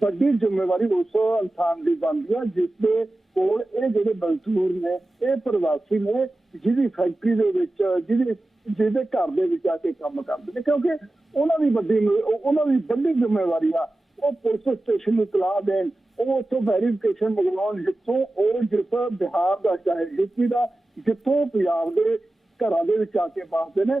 ਵੱਡੀ ਜ਼ਿੰਮੇਵਾਰੀ ਉਸ ਇਨਸਾਨ ਦੀ ਬਣਦੀ ਆ, ਜਿਸ ਦੇ ਕੋਲ ਇਹ ਜਿਹੜੇ ਮਜ਼ਦੂਰ ਨੇ, ਇਹ ਪ੍ਰਵਾਸੀ ਨੇ, ਜਿਹਦੀ ਫੈਕਟਰੀ ਦੇ ਵਿੱਚ, ਜਿਹਦੇ ਜਿਹਦੇ ਘਰ ਦੇ ਵਿੱਚ ਆ ਕੇ ਕੰਮ ਕਰਦੇ ਨੇ, ਕਿਉਂਕਿ ਉਹਨਾਂ ਦੀ ਵੱਡੀ ਉਹਨਾਂ ਦੀ ਵੱਡੀ ਜ਼ਿੰਮੇਵਾਰੀ ਆ ਉਹ ਪੁਲਿਸ ਸਟੇਸ਼ਨ ਨੂੰ ਇਤਲਾਹ ਦੇਣ। ਉਹ ਉੱਥੋਂ ਵੈਰੀਫਿਕੇਸ਼ਨ ਮੰਗਵਾਉਣ ਜਿੱਥੋਂ ਉਹ ਜਿਸ ਬਿਹਾਰ ਦਾ ਚਾਹੇ ਯੂਪੀ ਦਾ ਜਿੱਥੋਂ ਪੰਜਾਬ ਦੇ ਘਰਾਂ ਦੇ ਵਿੱਚ ਆ ਕੇ ਬਾਸਦੇ ਨੇ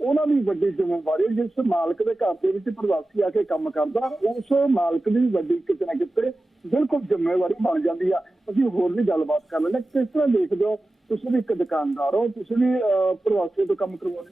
ਉਹਨਾਂ ਦੀ ਵੱਡੀ ਜ਼ਿੰਮੇਵਾਰੀ ਜਿਸ ਮਾਲਕ ਦੇ ਘਰ ਦੇ ਵਿੱਚ ਪ੍ਰਵਾਸੀ ਆ ਕੇ ਕੰਮ ਕਰਦਾ ਉਸ ਮਾਲਕ ਦੀ ਵੱਡੀ ਕਿਤੇ ਨਾ ਕਿਤੇ ਬਿਲਕੁਲ ਜ਼ਿੰਮੇਵਾਰੀ ਬਣ ਜਾਂਦੀ ਆ। ਅਸੀਂ ਹੋਰ ਵੀ ਗੱਲਬਾਤ ਕਰ ਲੈਂਦੇ ਹਾਂ। ਕਿਸ ਤਰ੍ਹਾਂ ਦੇਖਦੇ ਹੋ ਤੁਸੀਂ ਵੀ ਇੱਕ ਦੁਕਾਨਦਾਰ ਹੋ ਤੁਸੀਂ ਵੀ ਅਹ, ਪ੍ਰਵਾਸੀ ਤੋਂ ਕੰਮ ਕਰਵਾਉਂਦੇ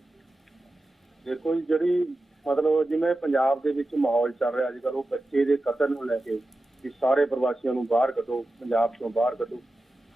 ਦੇਖੋ ਜੀ ਜਿਹੜੀ ਮਤਲਬ ਜਿਵੇਂ ਪੰਜਾਬ ਦੇ ਵਿੱਚ ਮਾਹੌਲ ਚੱਲ ਰਿਹਾ ਅੱਜ ਕੱਲ੍ਹ ਉਹ ਬੱਚੇ ਦੇ ਕਤਲ ਨੂੰ ਲੈ ਕੇ ਵੀ ਸਾਰੇ ਪ੍ਰਵਾਸੀਆਂ ਨੂੰ ਬਾਹਰ ਕੱਢੋ, ਪੰਜਾਬ ਤੋਂ ਬਾਹਰ ਕੱਢੋ।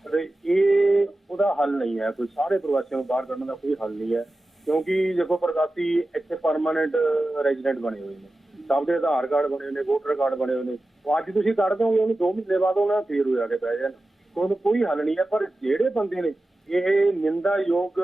ਤੇ ਇਹ ਉਹਦਾ ਹੱਲ ਨਹੀਂ ਹੈ, ਕੋਈ ਸਾਰੇ ਪ੍ਰਵਾਸੀਆਂ ਨੂੰ ਬਾਹਰ ਕੱਢਣ ਦਾ ਕੋਈ ਹੱਲ ਨਹੀਂ ਹੈ, ਕਿਉਂਕਿ ਦੇਖੋ ਪ੍ਰਵਾਸੀ ਇੱਥੇ ਪਰਮਾਨੈਂਟ ਰੈਜ਼ੀਡੈਂਟ ਬਣੇ ਹੋਏ ਨੇ। ਸਭ ਦੇ ਆਧਾਰ ਕਾਰਡ ਬਣੇ ਹੋਏ ਨੇ ਵੋਟਰ ਕਾਰਡ ਬਣੇ ਹੋਏ ਨੇ। ਅੱਜ ਤੁਸੀਂ ਕੱਢ ਦੋਗੇ ਉਹਨੂੰ 2 ਮਹੀਨੇ ਬਾਅਦ ਉਹਨਾਂ ਫੇਰ ਹੋ ਜਾ ਕੇ ਬਹਿ ਜਾਣ। ਉਹਨੂੰ ਕੋਈ ਹੱਲ ਨਹੀਂ ਹੈ, ਪਰ ਜਿਹੜੇ ਬੰਦੇ ਨੇ ਇਹ ਨਿੰਦਾਯੋਗ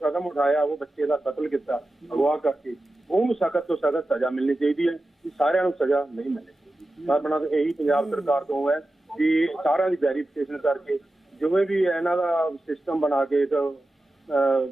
ਕਦਮ ਉਠਾਇਆ ਉਹ ਬੱਚੇ ਦਾ ਕਤਲ ਕੀਤਾ ਅਗਵਾ ਕਰਕੇ। ਉਹਨੂੰ ਸਖਤ ਤੋਂ ਸਖਤ ਸਜ਼ਾ ਮਿਲਣੀ ਚਾਹੀਦੀ ਹੈ ਕਿ ਸਾਰਿਆਂ ਨੂੰ ਸਜ਼ਾ ਨਹੀਂ ਚਾਹੀਦੀ। ਪਰ ਬਣਾ ਇਹੀ ਪੰਜਾਬ ਸਰਕਾਰ ਤੋਂ ਹੈ ਕਿ ਸਾਰਿਆਂ ਦੀ ਵੈਰੀਫਿਕੇਸ਼ਨ ਕਰਕੇ ਜਿਵੇਂ ਵੀ ਇਹਨਾਂ ਦਾ ਸਿਸਟਮ ਬਣਾ ਕੇ ਅਹ,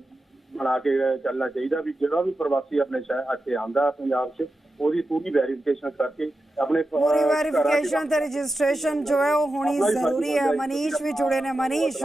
ਬਣਾ ਕੇ ਚੱਲਣਾ ਚਾਹੀਦਾ ਵੀ ਜਿਹੜਾ ਵੀ ਪ੍ਰਵਾਸੀ ਆਪਣੇ ਸ਼ਹਿਰ ਇੱਥੇ ਆਂਦਾ ਪੰਜਾਬ 'ਚ ਉਹਦੀ ਪੂਰੀ ਵੈਰੀਫਿਕੇਸ਼ਨ ਕਰਕੇ ਆਪਣੇ ਪੂਰੀ ਵੈਰੀਫਿਕੇਸ਼ਨ ਤੇ ਰਜਿਸਟ੍ਰੇਸ਼ਨ ਜੋ ਹੈ ਉਹ ਹੋਣੀ ਆਪਣਾ ਜ਼ਰੂਰੀ ਹੈ। ਮਨੀਸ਼ ਵੀ ਜੁੜੇ ਨੇ। ਮਨੀਸ਼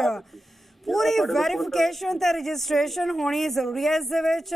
ਪੂਰੀ ਵੈਰੀਫਿਕੇਸ਼ਨ ਤੇ ਰਜਿਸਟ੍ਰੇਸ਼ਨ ਹੋਣੀ ਜ਼ਰੂਰੀ ਹੈ। ਇਸ ਦੇ ਵਿੱਚ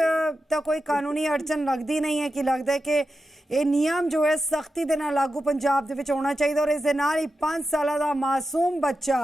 ਤਾਂ ਕੋਈ ਕਾਨੂੰਨੀ ਅੜਚਨ ਲੱਗਦੀ ਨਹੀਂ ਹੈ ਕਿ ਲੱਗਦਾ ਹੈ ਕਿ ਇਹ ਨਿਯਮ ਜੋ ਹੈ ਸਖਤੀ ਦੇ ਨਾਲ ਲਾਗੂ ਪੰਜਾਬ ਦੇ ਵਿੱਚ ਹੋਣਾ ਚਾਹੀਦਾ ਔਰ ਇਸ ਦੇ ਨਾਲ ਹੀ 5 ਸਾਲਾਂ ਦਾ ਮਾਸੂਮ ਬੱਚਾ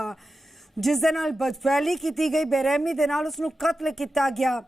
ਜਿਸ ਦੇ ਨਾਲ ਬਦਫੈਲੀ ਕੀਤੀ ਗਈ ਬੇਰਹਿਮੀ ਦੇ ਨਾਲ ਉਸ ਨੂੰ ਕਤਲ ਕੀਤਾ ਗਿਆ।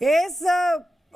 ਇਸ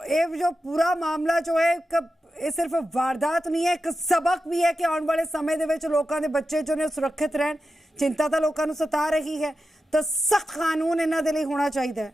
ਇਹ ਜੋ ਪੂਰਾ ਮਾਮਲਾ ਜੋ ਹੈ ਇੱਕ ਇਹ ਸਿਰਫ ਵਾਰਦਾਤ ਨਹੀਂ ਹੈ ਇੱਕ ਸਬਕ ਵੀ ਹੈ ਕਿ ਆਉਣ ਵਾਲੇ ਸਮੇਂ ਦੇ ਵਿੱਚ ਲੋਕਾਂ ਦੇ ਬੱਚੇ ਜੋ ਨੇ ਸੁਰੱਖਿਅਤ ਰਹਿਣ। ਚਿੰਤਾ ਤਾਂ ਲੋਕਾਂ ਨੂੰ ਸਤਾ ਰਹੀ ਹੈ। ਤਾਂ ਸਖਤ ਕਾਨੂੰਨ ਇਹਨਾਂ ਦੇ ਲਈ ਹੋਣਾ ਚਾਹੀਦਾ ਹੈ।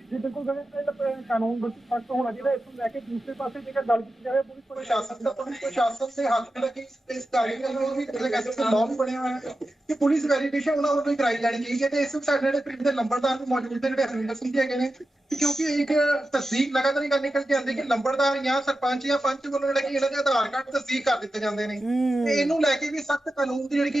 ਜੀ ਬਿਲਕੁਲ ਗਗਨ ਕਾਨੂੰਨ ਬਿਲਕੁਲ ਸਖਤ ਹੋਣਾ ਚਾਹੀਦਾ। ਇਸ ਨੂੰ ਲੈ ਕੇ ਦੂਸਰੇ ਪਾਸੇ ਜੇਕਰ ਗੱਲ ਕੀਤੀ ਜਾਵੇ ਪੁਲਿਸ ਪ੍ਰਸ਼ਾਸਨ ਦਾ ਪੁਲਿਸ ਪ੍ਰਸ਼ਾਸਨ ਦੇ ਹੱਥ ਵਿੱਚ ਇਸ ਕਾਰਵਾਈ ਨੂੰ ਵੀ ਜਿਹੜੇ ਕਹਿੰਦੇ ਨੇ ਲਾਅ ਵੀ ਬਣਿਆ ਹੋਇਆ ਹੈ ਕਿ ਪੁਲਿਸ ਵੈਰੀਫਿਕੇਸ਼ਨ ਉਹਨਾਂ ਵੱਲੋਂ ਹੀ ਕਰਾਈ ਜਾਣੀ ਚਾਹੀਦੀ ਹੈ। ਤੇ ਇਸ ਵਿੱਚ ਸਾਡੇ ਜਿਹੜੇ ਪਿੰਡ ਦੇ ਲੰਬੜਦਾਰ ਵੀ ਮੌਜੂਦ ਨੇ ਜਿਹੜੇ ਹਰਿੰਦਰ ਸਿੰਘ ਜੀ ਹੈਗੇ ਨੇ ਕਿ ਕਿਉਂਕਿ ਇੱਕ ਤਸਦੀਕ ਲਗਾਤਾਰ ਹੀ ਕਰਨੀ ਕਰਕੇ ਆਉਂਦੀ ਕਿ ਲੰਬੜਦਾਰ ਜਾਂ ਸਰਪੰਚ ਜਾਂ ਪੰਚ ਵੱਲੋਂ ਜਿਹੜਾ ਕਿ ਇਹਨਾਂ ਦੇ ਆਧਾਰ ਕਾਰਡ ਤਸਦੀਕ ਕਰ ਦਿੱਤੇ ਜਾਂਦੇ ਨੇ। ਤੇ ਇਹਨੂੰ ਲੈ ਕੇ ਵੀ ਸਖਤ ਕਾਨੂੰਨ ਦੀ ਜਿਹੜੀ ਕਿ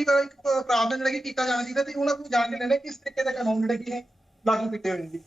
ਇੱਕ ਪ੍ਰਾਵਧਾਨ ਜਿਹੜਾ ਕਿ ਕੀਤਾ ਜਾਣਾ ਚਾਹੀਦਾ ਤੇ ਉਹਨਾਂ ਨੂੰ ਜਾਣ ਕੇ ਲੈਣੇ ਕਿਸ ਤਰੀਕੇ ਦਾ ਕਾਨੂੰਨ ਜਿਹੜੇ ਕਿ ਲਾਗੂ ਕੀਤੇ ਹੋਏ ਨੇ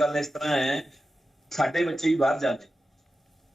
ਗੱਲ ਇਸ ਤਰ੍ਹਾਂ ਹੈ, ਸਾਡੇ ਬੱਚੇ ਵੀ ਬਾਹਰ ਜਾਂਦੇ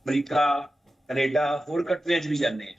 ਅਮਰੀਕਾ, ਕੈਨੇਡਾ, ਹੋਰ ਕੰਟਰੀਆਂ 'ਚ ਵੀ ਜਾਂਦੇ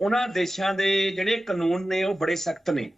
ਉਹਨਾਂ ਦੇਸ਼ਾਂ ਦੇ ਜਿਹੜੇ ਕਾਨੂੰਨ ਨੇ, ਉਹ ਬੜੇ ਸਖਤ ਨੇ।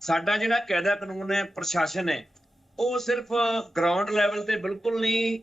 ਸਾਡਾ ਜਿਹੜਾ ਕਾਇਦਾ ਕਾਨੂੰਨ ਹੈ, ਪ੍ਰਸ਼ਾਸਨ ਹੈ, ਉਹ ਸਿਰਫ ਗਰਾਊਂਡ ਲੈਵਲ ਤੇ ਬਿਲਕੁਲ ਨਹੀਂ,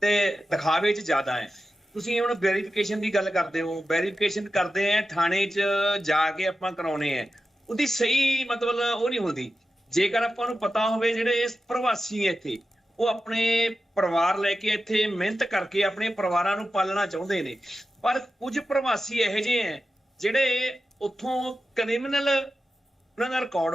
ਤੇ ਦਿਖਾਵੇ 'ਚ ਜ਼ਿਆਦਾ ਹੈ। ਤੁਸੀਂ ਹੁਣ ਵੈਰੀਫਿਕੇਸ਼ਨ ਦੀ ਗੱਲ ਕਰਦੇ ਹੋ ਵੈਰੀਫਿਕੇਸ਼ਨ ਕਰਦੇ ਆ ਥਾਣੇ 'ਚ ਜਾ ਕੇ ਆਪਾਂ ਕਰਾਉਨੇ ਆ ਉਹਦੀ ਸਹੀ ਮਤਲਬ ਉਹ ਨਹੀਂ ਹੁੰਦੀ। ਜੇਕਰ ਆਪਾਂ ਨੂੰ ਪਤਾ ਹੋਵੇ ਜਿਹੜੇ ਪ੍ਰਵਾਸੀ ਇੱਥੇ ਉਹ ਆਪਣੇ ਪਰਿਵਾਰ ਲੈ ਕੇ ਇੱਥੇ ਮਿਹਨਤ ਕਰਕੇ ਆਪਣੇ ਪਰਿਵਾਰਾਂ ਨੂੰ ਪਾਲਣਾ ਚਾਹੁੰਦੇ ਨੇ। ਪਰ ਕੁਝ ਪ੍ਰਵਾਸੀ ਇਹੋ ਜਿਹੇ ਹੈ ਜਿਹੜੇ ਉੱਥੋਂ ਕ੍ਰਿਮੀਨਲ ਉਹਨਾਂ ਦਾ ਰਿਕਾਰਡ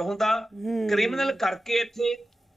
ਹੁੰਦਾ ਕ੍ਰਿਮੀਨਲ ਕਰਕੇ ਇੱਥੇ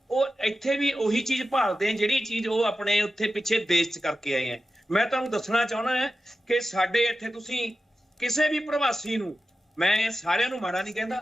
ਉਹ ਇੱਥੇ ਵੀ ਉਹੀ ਚੀਜ਼ ਭਾਲਦੇ ਆ ਜਿਹੜੀ ਚੀਜ਼ ਉਹ ਆਪਣੇ ਉੱਥੇ ਪਿੱਛੇ ਦੇਸ਼ 'ਚ ਕਰਕੇ ਆਏ ਆ ਮੈਂ ਤੁਹਾਨੂੰ ਦੱਸਣਾ ਚਾਹੁੰਦਾ ਹਾਂ ਕਿ ਸਾਡੇ ਇੱਥੇ ਤੁਸੀਂ ਕਿਸੇ ਵੀ ਪ੍ਰਵਾਸੀ ਨੂੰ ਮੈਂ ਸਾਰਿਆਂ ਨੂੰ ਮਾੜਾ ਨਹੀਂ ਕਹਿੰਦਾ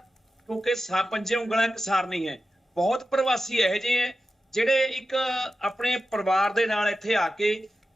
ਕਿਉਂਕਿ ਸਾ ਪੰਜੇ ਉਂਗਲਾਂ ਕਸਾਰ ਨਹੀਂ ਹੈ ਬਹੁਤ ਪ੍ਰਵਾਸੀ ਇਹੋ ਜਿਹੇ ਹੈ ਜਿਹੜੇ ਇੱਕ ਆਪਣੇ ਪਰਿਵਾਰ ਦੇ ਨਾਲ ਇੱਥੇ ਆ ਕੇ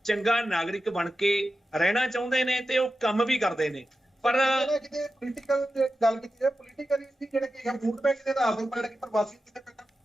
ਚੰਗਾ ਨਾਗਰਿਕ ਬਣ ਕੇ ਰਹਿਣਾ ਚਾਹੁੰਦੇ ਨੇ ਤੇ ਉਹ ਕੰਮ ਵੀ ਕਰਦੇ ਨੇ ਪਰ ਕਿਤੇ ਪੋਲੀਟੀਕਲ ਗੱਲ ਕੀਤੀ ਜਾਵੇ ਪੋਲੀਟੀਕਲੀ ਵੀ ਜਿਹੜੇ ਕਿ ਹੈ ਵੋਟ ਬੈਂਕ ਦੇ ਆਧਾਰ ਜਿਹੜਾ ਕਿ ਪ੍ਰਵਾਸੀ ਕਿਤੇ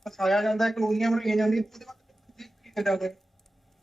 ਫਸਾਇਆ ਜਾਂਦਾ ਹੈ ਕਲੋਨੀਆਂ ਬਣਾਈਆਂ ਜਾਂਦੀਆਂ ਉਹਦੇ ਕੀਤੇ ਜਾਂਦੇ ਨੇ।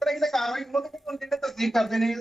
ਪਰ ਇਹਦਾ ਕਾਰਵਾਈ ਉਹਨਾਂ ਤੋਂ ਵੀ ਜਿਹੜੇ ਤਸਦੀਕ ਕਰਦੇ ਨੇ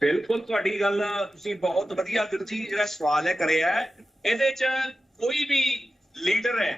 ਬਿਲਕੁਲ ਤੁਹਾਡੀ ਗੱਲ ਤੁਸੀਂ ਬਹੁਤ ਵਧੀਆ ਵੀਰ ਜੀ ਜਿਹੜਾ ਸਵਾਲ ਹੈ ਕਰਿਆ ਹੈ। ਇਹਦੇ 'ਚ ਕੋਈ ਵੀ ਲੀਡਰ ਹੈ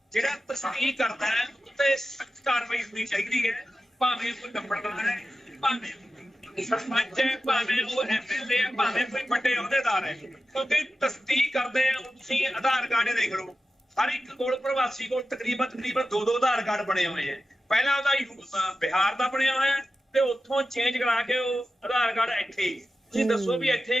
ਜਿਹੜਾ ਤਸਦੀਕ ਕਰਦਾ ਹੈ ਉੱਤੇ ਸਖਤ ਕਾਰਵਾਈ ਹੋਣੀ ਚਾਹੀਦੀ ਹੈ ਭਾਵੇਂ ਕੋਈ ਨੰਬਰਦਾਰ ਹੈ ਭਾਵੇਂ ਸਰਪੰਚ ਹੈ ਭਾਵੇਂ ਉਹ ਐਮਐਲਏ ਹੈ ਭਾਵੇਂ ਕੋਈ ਵੱਡੇ ਅਹੁਦੇਦਾਰ ਹੈ। ਕਿਉਂਕਿ ਤਸਦੀਕ ਕਰਦੇ ਆ ਤੁਸੀਂ ਆਧਾਰ ਕਾਰਡ ਦੇਖ ਲਓ। ਹਰ ਇੱਕ ਕੋਲ ਪ੍ਰਵਾਸੀ ਕੋਲ ਤਕਰੀਬਨ ਤਕਰੀਬਨ ਦੋ ਦੋ ਆਧਾਰ ਕਾਰਡ ਬਣੇ ਹੋਏ ਹੈ ਪਹਿਲਾਂ ਉਹਦਾ ਬਿਹਾਰ ਦਾ ਬਣਿਆ ਹੋਇਆ ਤੇ ਉੱਥੋਂ ਚੇਂਜ ਕਰਾ ਕੇ ਉਹ ਆਧਾਰ ਕਾਰਡ ਇੱਥੇ। ਤੁਸੀਂ ਦੱਸੋ ਵੀ ਇੱਥੇ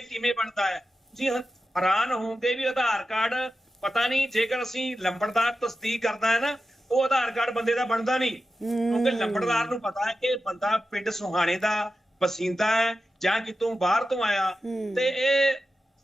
ਕਿਵੇਂ ਬਣਦਾ ਹੈ। ਹ- ਹੈਰਾਨ ਹੋਵੋਗੇ ਵੀ ਆਧਾਰ ਕਾਰਡ ਪਤਾ ਨਹੀਂ ਜੇਕਰ ਅਸੀਂ ਲੰਬੜਦਾਰ ਤਸਦੀਕ ਕਰਦਾ ਹੈ ਨਾ ਉਹ ਆਧਾਰ ਕਾਰਡ ਬੰਦੇ ਦਾ ਬਣਦਾ ਨਹੀਂ। ਕਿਉਂਕਿ ਲੰਬੜਦਾਰ ਨੂੰ ਪਤਾ ਹੈ ਕਿ ਬੰਦਾ ਪਿੰਡ ਸੁਹਾਣੇ ਦਾ ਵਸਿੰਦਾ ਹੈ ਜਾਂ ਕਿਤੋਂ ਬਾਹਰ ਤੋਂ ਆਇਆ। ਤੇ ਇਹ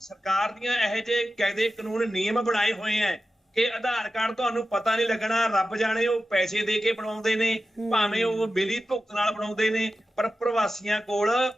ਸਰਕਾਰ ਦੀਆਂ ਇਹੋ ਜਿਹੇ ਕਾਇਦੇ ਕਾਨੂੰਨ ਨਿਯਮ ਬਣਾਏ ਹੋਏ ਹੈ ਕਿ ਆਧਾਰ ਕਾਰਡ ਤੁਹਾਨੂੰ ਪਤਾ ਨਹੀਂ ਲੱਗਣਾ ਰੱਬ ਜਾਣੇ ਉਹ ਪੈਸੇ ਦੇ ਕੇ ਬਣਾਉਂਦੇ ਨੇ ਭਾਵੇਂ ਉਹ ਬਿਲੀ ਭੁਗਤ ਨਾਲ ਬਣਾਉਂਦੇ ਨੇ ਪਰ ਪ੍ਰਵਾਸੀਆਂ ਕੋਲ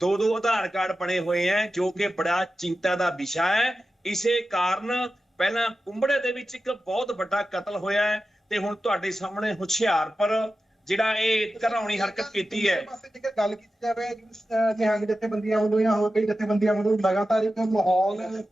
ਦੋ ਦੋ ਆਧਾਰ ਕਾਰਡ ਬਣੇ ਹੋਏ ਹੈ ਜੋ ਕਿ ਬੜਾ ਚਿੰਤਾ ਦਾ ਵਿਸ਼ਾ ਹੈ। ਇਸੇ ਕਾਰਨ ਪਹਿਲਾਂ ਕੁੰਬੜੇ ਦੇ ਵਿੱਚ ਇੱਕ ਬਹੁਤ ਵੱਡਾ ਕਤਲ ਹੋਇਆ ਹੈ। ਤੇ ਹੁਣ ਤੁਹਾਡੇ ਸਾਹਮਣੇ ਹੁਸ਼ਿਆਰਪੁਰ ਜਿਹੜਾ ਇਹ ਘਰਾਉਣੀ ਹਰਕਤ ਕੀਤੀ ਹੈ। ਪਾਸੇ ਜੇਕਰ ਗੱਲ ਕੀਤੀ ਜਾਵੇ ਨਿਹੰਗ ਜਥੇਬੰਦੀਆਂ ਵੱਲੋਂ ਜਾਂ ਹੋਰ ਕਈ ਜਥੇਬੰਦੀਆਂ ਵੱਲੋਂ ਲਗਾਤਾਰ ਇੱਕ ਮਾਹੌਲ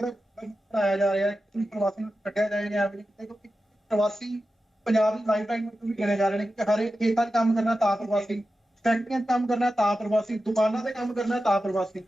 ਬਣਾਇਆ ਜਾ ਰਿਹਾ ਹੈ ਕਿ ਪ੍ਰਵਾਸੀ ਨੂੰ ਕੱਢਿਆ ਜਾਏ ਜਾਂ ਕਿਤੇ ਕਿਉਂਕਿ ਪ੍ਰਵਾਸੀ ਪੰਜਾਬ ਦੀ ਲਾਈਫ ਟਾਈਮ ਵੀ ਗਿਣੇ ਜਾ ਰਹੇ ਨੇ ਕਿ ਹਰੇ ਖੇਤਾਂ 'ਚ ਕੰਮ ਕਰਨਾ ਤਾਂ ਪ੍ਰਵਾਸੀ ਫੈਕਟਰੀਆਂ 'ਚ ਕੰਮ ਕਰਨਾ ਤਾਂ ਪ੍ਰਵਾਸੀ ਦੁਕਾਨਾਂ ਤੇ ਕੰਮ ਕਰਨਾ ਤਾਂ ਪ੍ਰਵਾਸੀ।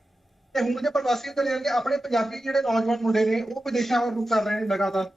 ਤੇ ਹੁਣ ਜੇ ਪ੍ਰਵਾਸੀ ਚਲੇ ਜਾਣਗੇ ਆਪਣੇ ਪੰਜਾਬੀ ਜਿਹੜੇ ਨੌਜਵਾਨ ਮੁੰਡੇ ਨੇ ਉਹ ਵਿਦੇਸ਼ਾਂ ਵੱਲ ਰੁਖ ਕਰ ਰਹੇ ਨੇ ਲਗਾਤਾਰ।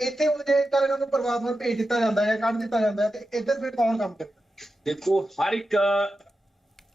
ਇੱਥੇ ਹੁਣ ਜੇ ਕੱਲ ਇਹਨਾਂ ਨੂੰ ਪ੍ਰਵਾਸ ਵੱਲ ਭੇਜ ਦਿੱਤਾ ਜਾਂਦਾ ਹੈ ਕੱਢ ਦਿੱਤਾ ਜਾਂਦਾ ਹੈ ਤੇ ਇੱਧਰ ਫਿਰ ਕੌਣ ਕੰਮ ਕਰਦਾ ਦੇਖੋ ਹਰ ਇੱਕ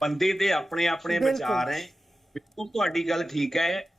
ਬੰਦੇ ਦੇ ਆਪਣੇ ਆਪਣੇ। ਵਿਚਾਰ ਹੈ। ਬਿਲਕੁਲ ਤੁਹਾਡੀ ਗੱਲ ਠੀਕ ਹੈ।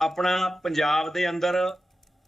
ਆਪਣਾ ਪੰਜਾਬ ਦੇ ਅੰਦਰ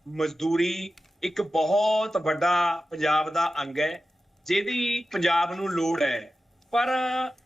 ਮਜ਼ਦੂਰੀ ਇੱਕ ਬਹੁਤ ਵੱਡਾ ਪੰਜਾਬ ਦਾ ਅੰਗ ਹੈ ਜਿਹਦੀ ਪੰਜਾਬ ਨੂੰ ਲੋੜ ਹੈ। ਪਰ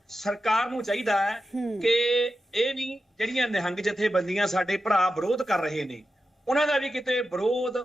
ਸਰਕਾਰ ਨੂੰ ਚਾਹੀਦਾ ਹੈ। ਕਿ ਇਹ ਨਹੀਂ ਜਿਹੜੀਆਂ ਨਿਹੰਗ ਜਥੇਬੰਦੀਆਂ ਸਾਡੇ ਭਰਾ ਵਿਰੋਧ ਕਰ ਰਹੇ ਨੇ ਉਹਨਾਂ ਦਾ ਵੀ ਕਿਤੇ ਵਿਰੋਧ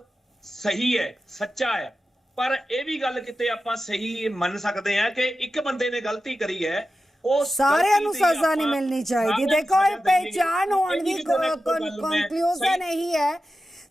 ਸਹੀ ਹੈ ਸੱਚਾ ਹੈ। ਪਰ ਇਹ ਵੀ ਗੱਲ ਕਿਤੇ ਆਪਾਂ ਸਹੀ ਮੰਨ ਸਕਦੇ ਹਾਂ ਕਿ ਇੱਕ ਬੰਦੇ ਨੇ ਗਲਤੀ ਕਰੀ ਹੈ ਉਹ ਸਾਰਿਆਂ ਨੂੰ ਸਜ਼ਾ ਨਹੀਂ ਮਿਲਣੀ ਚਾਹੀਦੀ। ਦੇਖੋ ਇਹ ਪਹਿਚਾਨ ਹੋਣ ਦੀ ਕੰਕਲੂਜਨ ਇਹੀ ਹੈ।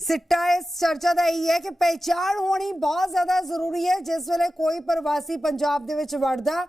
ਸਿੱਟਾ ਇਸ ਚਰਚਾ ਦਾ ਇਹੀ ਹੈ ਕਿ ਪਹਿਚਾਨ ਹੋਣੀ ਬਹੁਤ ਜ਼ਿਆਦਾ ਜ਼ਰੂਰੀ ਹੈ। ਜਿਸ ਵੇਲੇ ਕੋਈ ਪ੍ਰਵਾਸੀ ਪੰਜਾਬ ਦੇ ਵਿੱਚ ਵੜਦਾ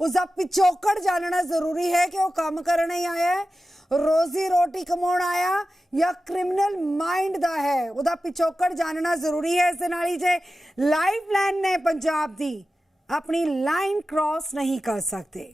ਉਸ ਦਾ ਪਿਛੋਕੜ ਜਾਣਨਾ ਜ਼ਰੂਰੀ ਹੈ ਕਿ ਉਹ ਕੰਮ ਕਰਨ ਹੀ ਆਇਆ ਹੈ। ਰੋਜ਼ੀ ਰੋਟੀ ਕਮਾਉਣ ਆਇਆ ਜਾਂ ਕ੍ਰਿਮੀਨਲ ਮਾਈਂਡ ਦਾ ਹੈ ਉਹਦਾ ਪਿਛੋਕੜ ਜਾਣਨਾ ਜ਼ਰੂਰੀ ਹੈ ਇਸ ਦੇ ਨਾਲ ਹੀ ਜੇ ਲਾਈਫ ਲਾਈਨ ਨੇ ਪੰਜਾਬ ਦੀ ਆਪਣੀ ਲਾਈਨ ਕ੍ਰਾਸ ਨਹੀਂ ਕਰ ਸਕਦੇ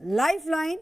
ਲਾਈਫ ਲਾਈਨ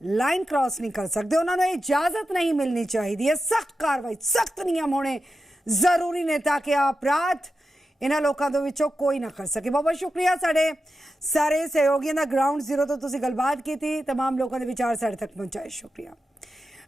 ਲਾਈਨ ਕ੍ਰਾਸ ਨਹੀਂ ਕਰ ਸਕਦੇ ਉਹਨਾਂ ਨੂੰ ਇਜਾਜ਼ਤ ਨਹੀਂ ਮਿਲਣੀ ਚਾਹੀਦੀ ਹੈ ਸਖਤ ਕਾਰਵਾਈ ਸਖਤ ਨਿਯਮ ਹੋਣੇ ਜ਼ਰੂਰੀ ਨੇ ਤਾਂ ਕਿ ਅਪਰਾਧ ਇਹਨਾਂ ਲੋਕਾਂ ਦੇ ਵਿੱਚੋਂ ਕੋਈ ਨਾ ਕਰ ਸਕੇ ਬਹੁਤ ਬਹੁਤ ਸ਼ੁਕਰੀਆ ਸਾਡੇ ਸਾਰੇ ਸਹਿਯੋਗੀਆਂ ਦਾ ਗਰਾਊਂਡ ਜ਼ੀਰੋ ਤੋਂ ਤੁਸੀਂ ਗੱਲਬਾਤ ਕੀਤੀ तमाम ਲੋਕਾਂ ਦੇ ਵਿਚਾਰ ਸਾਡੇ ਤੱਕ ਪਹੁੰਚਾਏ ਸ਼ੁਕਰੀਆ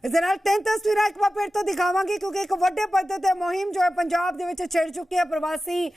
ਇਸ ਦੇ ਨਾਲ ਤਿੰਨ ਤਸਵੀਰਾਂ ਇੱਕ ਵਾਰ ਫਿਰ ਤੋਂ ਦਿਖਾਵਾਂਗੇ ਕਿਉਂਕਿ ਇੱਕ ਵੱਡੇ ਪੱਧਰ ਤੇ ਮੁਹਿੰਮ ਜੋ ਹੈ ਪੰਜਾਬ ਦੇ ਵਿੱਚ ਛਿੜ ਚੁੱਕੀ ਹੈ। ਪ੍ਰਵਾਸੀ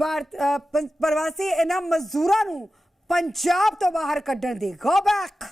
ਭਾਰਤ ਪੰ- ਪ੍ਰਵਾਸੀ ਇਹਨਾਂ ਮਜ਼ਦੂਰਾਂ ਨੂੰ ਪੰਜਾਬ ਤੋਂ ਬਾਹਰ ਕੱਢਣ ਦੀ ਗੋ ਬੈਕ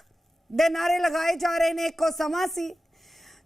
ਦੇ ਨਾਰੇ ਲਗਾਏ ਜਾ ਰਹੇ ਨੇ। ਇੱਕੋ ਸਮਾਂ ਸੀ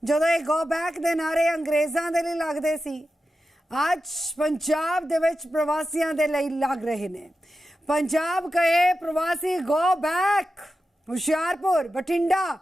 ਜਦੋਂ ਇਹ ਗੋ ਬੈਕ ਦੇ ਨਾਰੇ ਅੰਗਰੇਜ਼ਾਂ ਦੇ ਲਈ ਲੱਗਦੇ ਸੀ। ਅੱਜ ਪੰਜਾਬ ਦੇ ਵਿੱਚ ਪ੍ਰਵਾਸੀਆਂ ਦੇ ਲਈ ਲੱਗ ਰਹੇ ਨੇ। ਪੰਜਾਬ ਗਏ ਪ੍ਰਵਾਸੀ ਗੋ ਬੈਕ ਹੁਸ਼ਿਆਰਪੁਰ, ਬਠਿੰਡਾ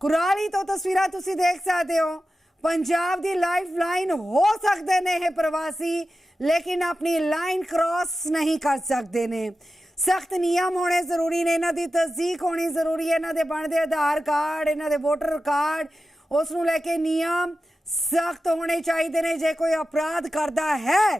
ਕੁਰਾਲੀ ਤੋਂ ਤਸਵੀਰਾਂ ਤੁਸੀਂ ਦੇਖ ਸਕਦੇ ਹੋ। ਪੰਜਾਬ ਦੀ ਲਾਈਫ ਲਾਈਨ ਹੋ ਸਕਦੇ ਨੇ ਇਹ ਪ੍ਰਵਾਸੀ, ਲੇਕਿਨ ਆਪਣੀ ਲਾਈਨ ਕ੍ਰਾਸ ਨਹੀਂ ਕਰ ਸਕਦੇ ਨੇ। ਸਖਤ ਨਿਯਮ ਹੋਣੇ ਜ਼ਰੂਰੀ ਨੇ, ਇਹਨਾਂ ਦੀ ਤਸਦੀਕ ਹੋਣੀ ਜ਼ਰੂਰੀ ਹੈ। ਇਹਨਾਂ ਦੇ ਬਣਦੇ ਆਧਾਰ ਕਾਰਡ, ਇਹਨਾਂ ਦੇ ਵੋਟਰ ਕਾਰਡ, ਉਸ ਨੂੰ ਲੈ ਕੇ ਨਿਯਮ ਸਖਤ ਹੋਣੇ ਚਾਹੀਦੇ ਨੇ। ਜੇ ਕੋਈ ਅਪਰਾਧ ਕਰਦਾ ਹੈ,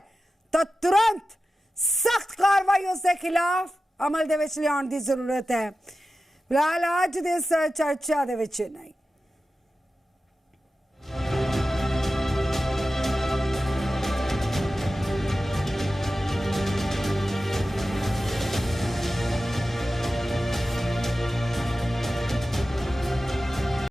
ਤਾਂ ਤੁਰੰਤ ਸਖਤ ਕਾਰਵਾਈ ਉਸ ਦੇ ਖਿਲਾਫ ਅਮਲ ਦੇ ਵਿੱਚ ਲਿਆਉਣ ਦੀ ਜ਼ਰੂਰਤ ਹੈ। ਫਿਲਹਾਲ ਅੱਜ ਦੇ ਇਸ ਚਰਚਾ ਦੇ ਵਿੱਚ ਨਹੀਂ।